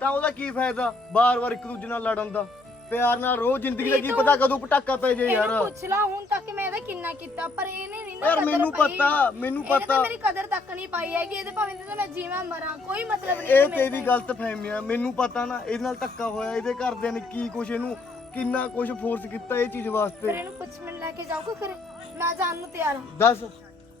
ਤਾਂ ਉਹਦਾ ਕੀ ਫਾਇਦਾ ਬਾਰ-ਬਾਰ ਇੱਕ ਦੂਜੇ ਨਾਲ ਲੜਨ ਦਾ? ਪਿਆਰ ਨਾਲ ਰੋ ਜ਼ਿੰਦਗੀ ਦਾ ਕੀ ਪਤਾ ਕਦੋਂ ਪਟਾਕਾ ਪੈ ਜੇ ਯਾਰ। ਇਹਨੂੰ ਪੁੱਛ ਲਾ ਹੁਣ ਤੱਕ ਮੈਂ ਇਹਦਾ ਕਿੰਨਾ ਕੀਤਾ ਪਰ ਇਹਨੇ ਨਹੀਂ ਨਾ ਯਾਰ ਕਦਰ ਮੈਨੂੰ ਪਾਈ। ਪਤਾ ਮੈਨੂੰ ਇਹਨੇ ਤਾਂ ਪਤਾ। ਮੇਰੀ ਕਦਰ ਤੱਕ ਨਹੀਂ ਪਾਈ ਹੈਗੀ ਇਹਦੇ ਭਾਵੇਂ ਤੇ ਮੈਂ ਜੀਵਾਂ ਮਰਾਂ ਕੋਈ ਮਤਲਬ ਨਹੀਂ ਇਹ ਇਹਨੂੰ ਤੇਰੀ ਗਲਤ ਫਹਿਮੀ ਆ ਮੈਨੂੰ ਪਤਾ ਨਾ ਇਹਦੇ ਨਾਲ ਧੱਕਾ ਹੋਇਆ ਇਹਦੇ ਘਰਦਿਆਂ ਨੇ ਕੀ ਕੁਛ ਇਹਨੂੰ ਕਿੰਨਾ ਕੁਝ ਫੋਰਸ ਕੀਤਾ ਇਹ ਚੀਜ਼ ਫਿਰ ਵਾਸਤੇ ਇਹਨੂੰ ਕੁਝ ਮਿੰਟ ਲੈ ਕੇ ਜਾਓਗੇ ਫਿਰ ਮੈਂ ਜਾਣ ਨੂੰ ਤਿਆਰ ਹਾਂ ਦੱਸ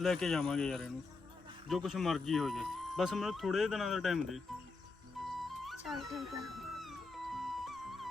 ਲੈ ਕੇ ਜਾਵਾਂਗੇ ਯਾਰ ਇਹਨੂੰ ਜੋ ਕੁਛ ਮਰਜ਼ੀ ਹੋ ਜਾਏ ਬਸ ਮੈਨੂੰ ਥੋੜੇ ਦਿਨਾਂ ਦਾ ਟਾਈਮ ਦੇ ਚਲ ਠੀਕ ਹੈ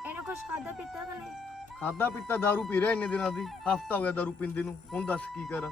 ਇਹਨੇ ਕੁਝ ਖਾਦਾ ਪੀਤਾ ਕਿ ਨਹੀਂ ਖਾਦਾ ਪੀਤਾ दारू ਪੀ ਰਿਹਾ ਇੰਨੇ ਦਿਨਾਂ ਦੀ ਹਫਤਾ ਹੋ ਗਿਆ दारू ਪੀਂਦੇ ਨੂੰ ਹੁਣ ਦੱਸ ਕੀ ਕਰਾਂ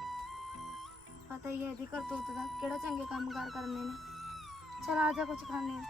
ਪਤਾ ਹੀ ਹੈ ਇਹਦੀ ਕਰਤੂਤ ਦਾ ਕਿਹੜਾ ਚੰਗੇ ਕੰਮ ਕਾਰ ਕਰਨੇ ਨੇ ਚਲ ਆ ਜਾ ਕੁਝ ਖਾਣੇ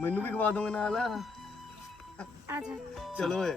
ਮੈਨੂੰ ਵੀ ਖਵਾ ਦੋਗੇ ਨਾਲ ਆ ਜਾ ਚਲੋ ਏ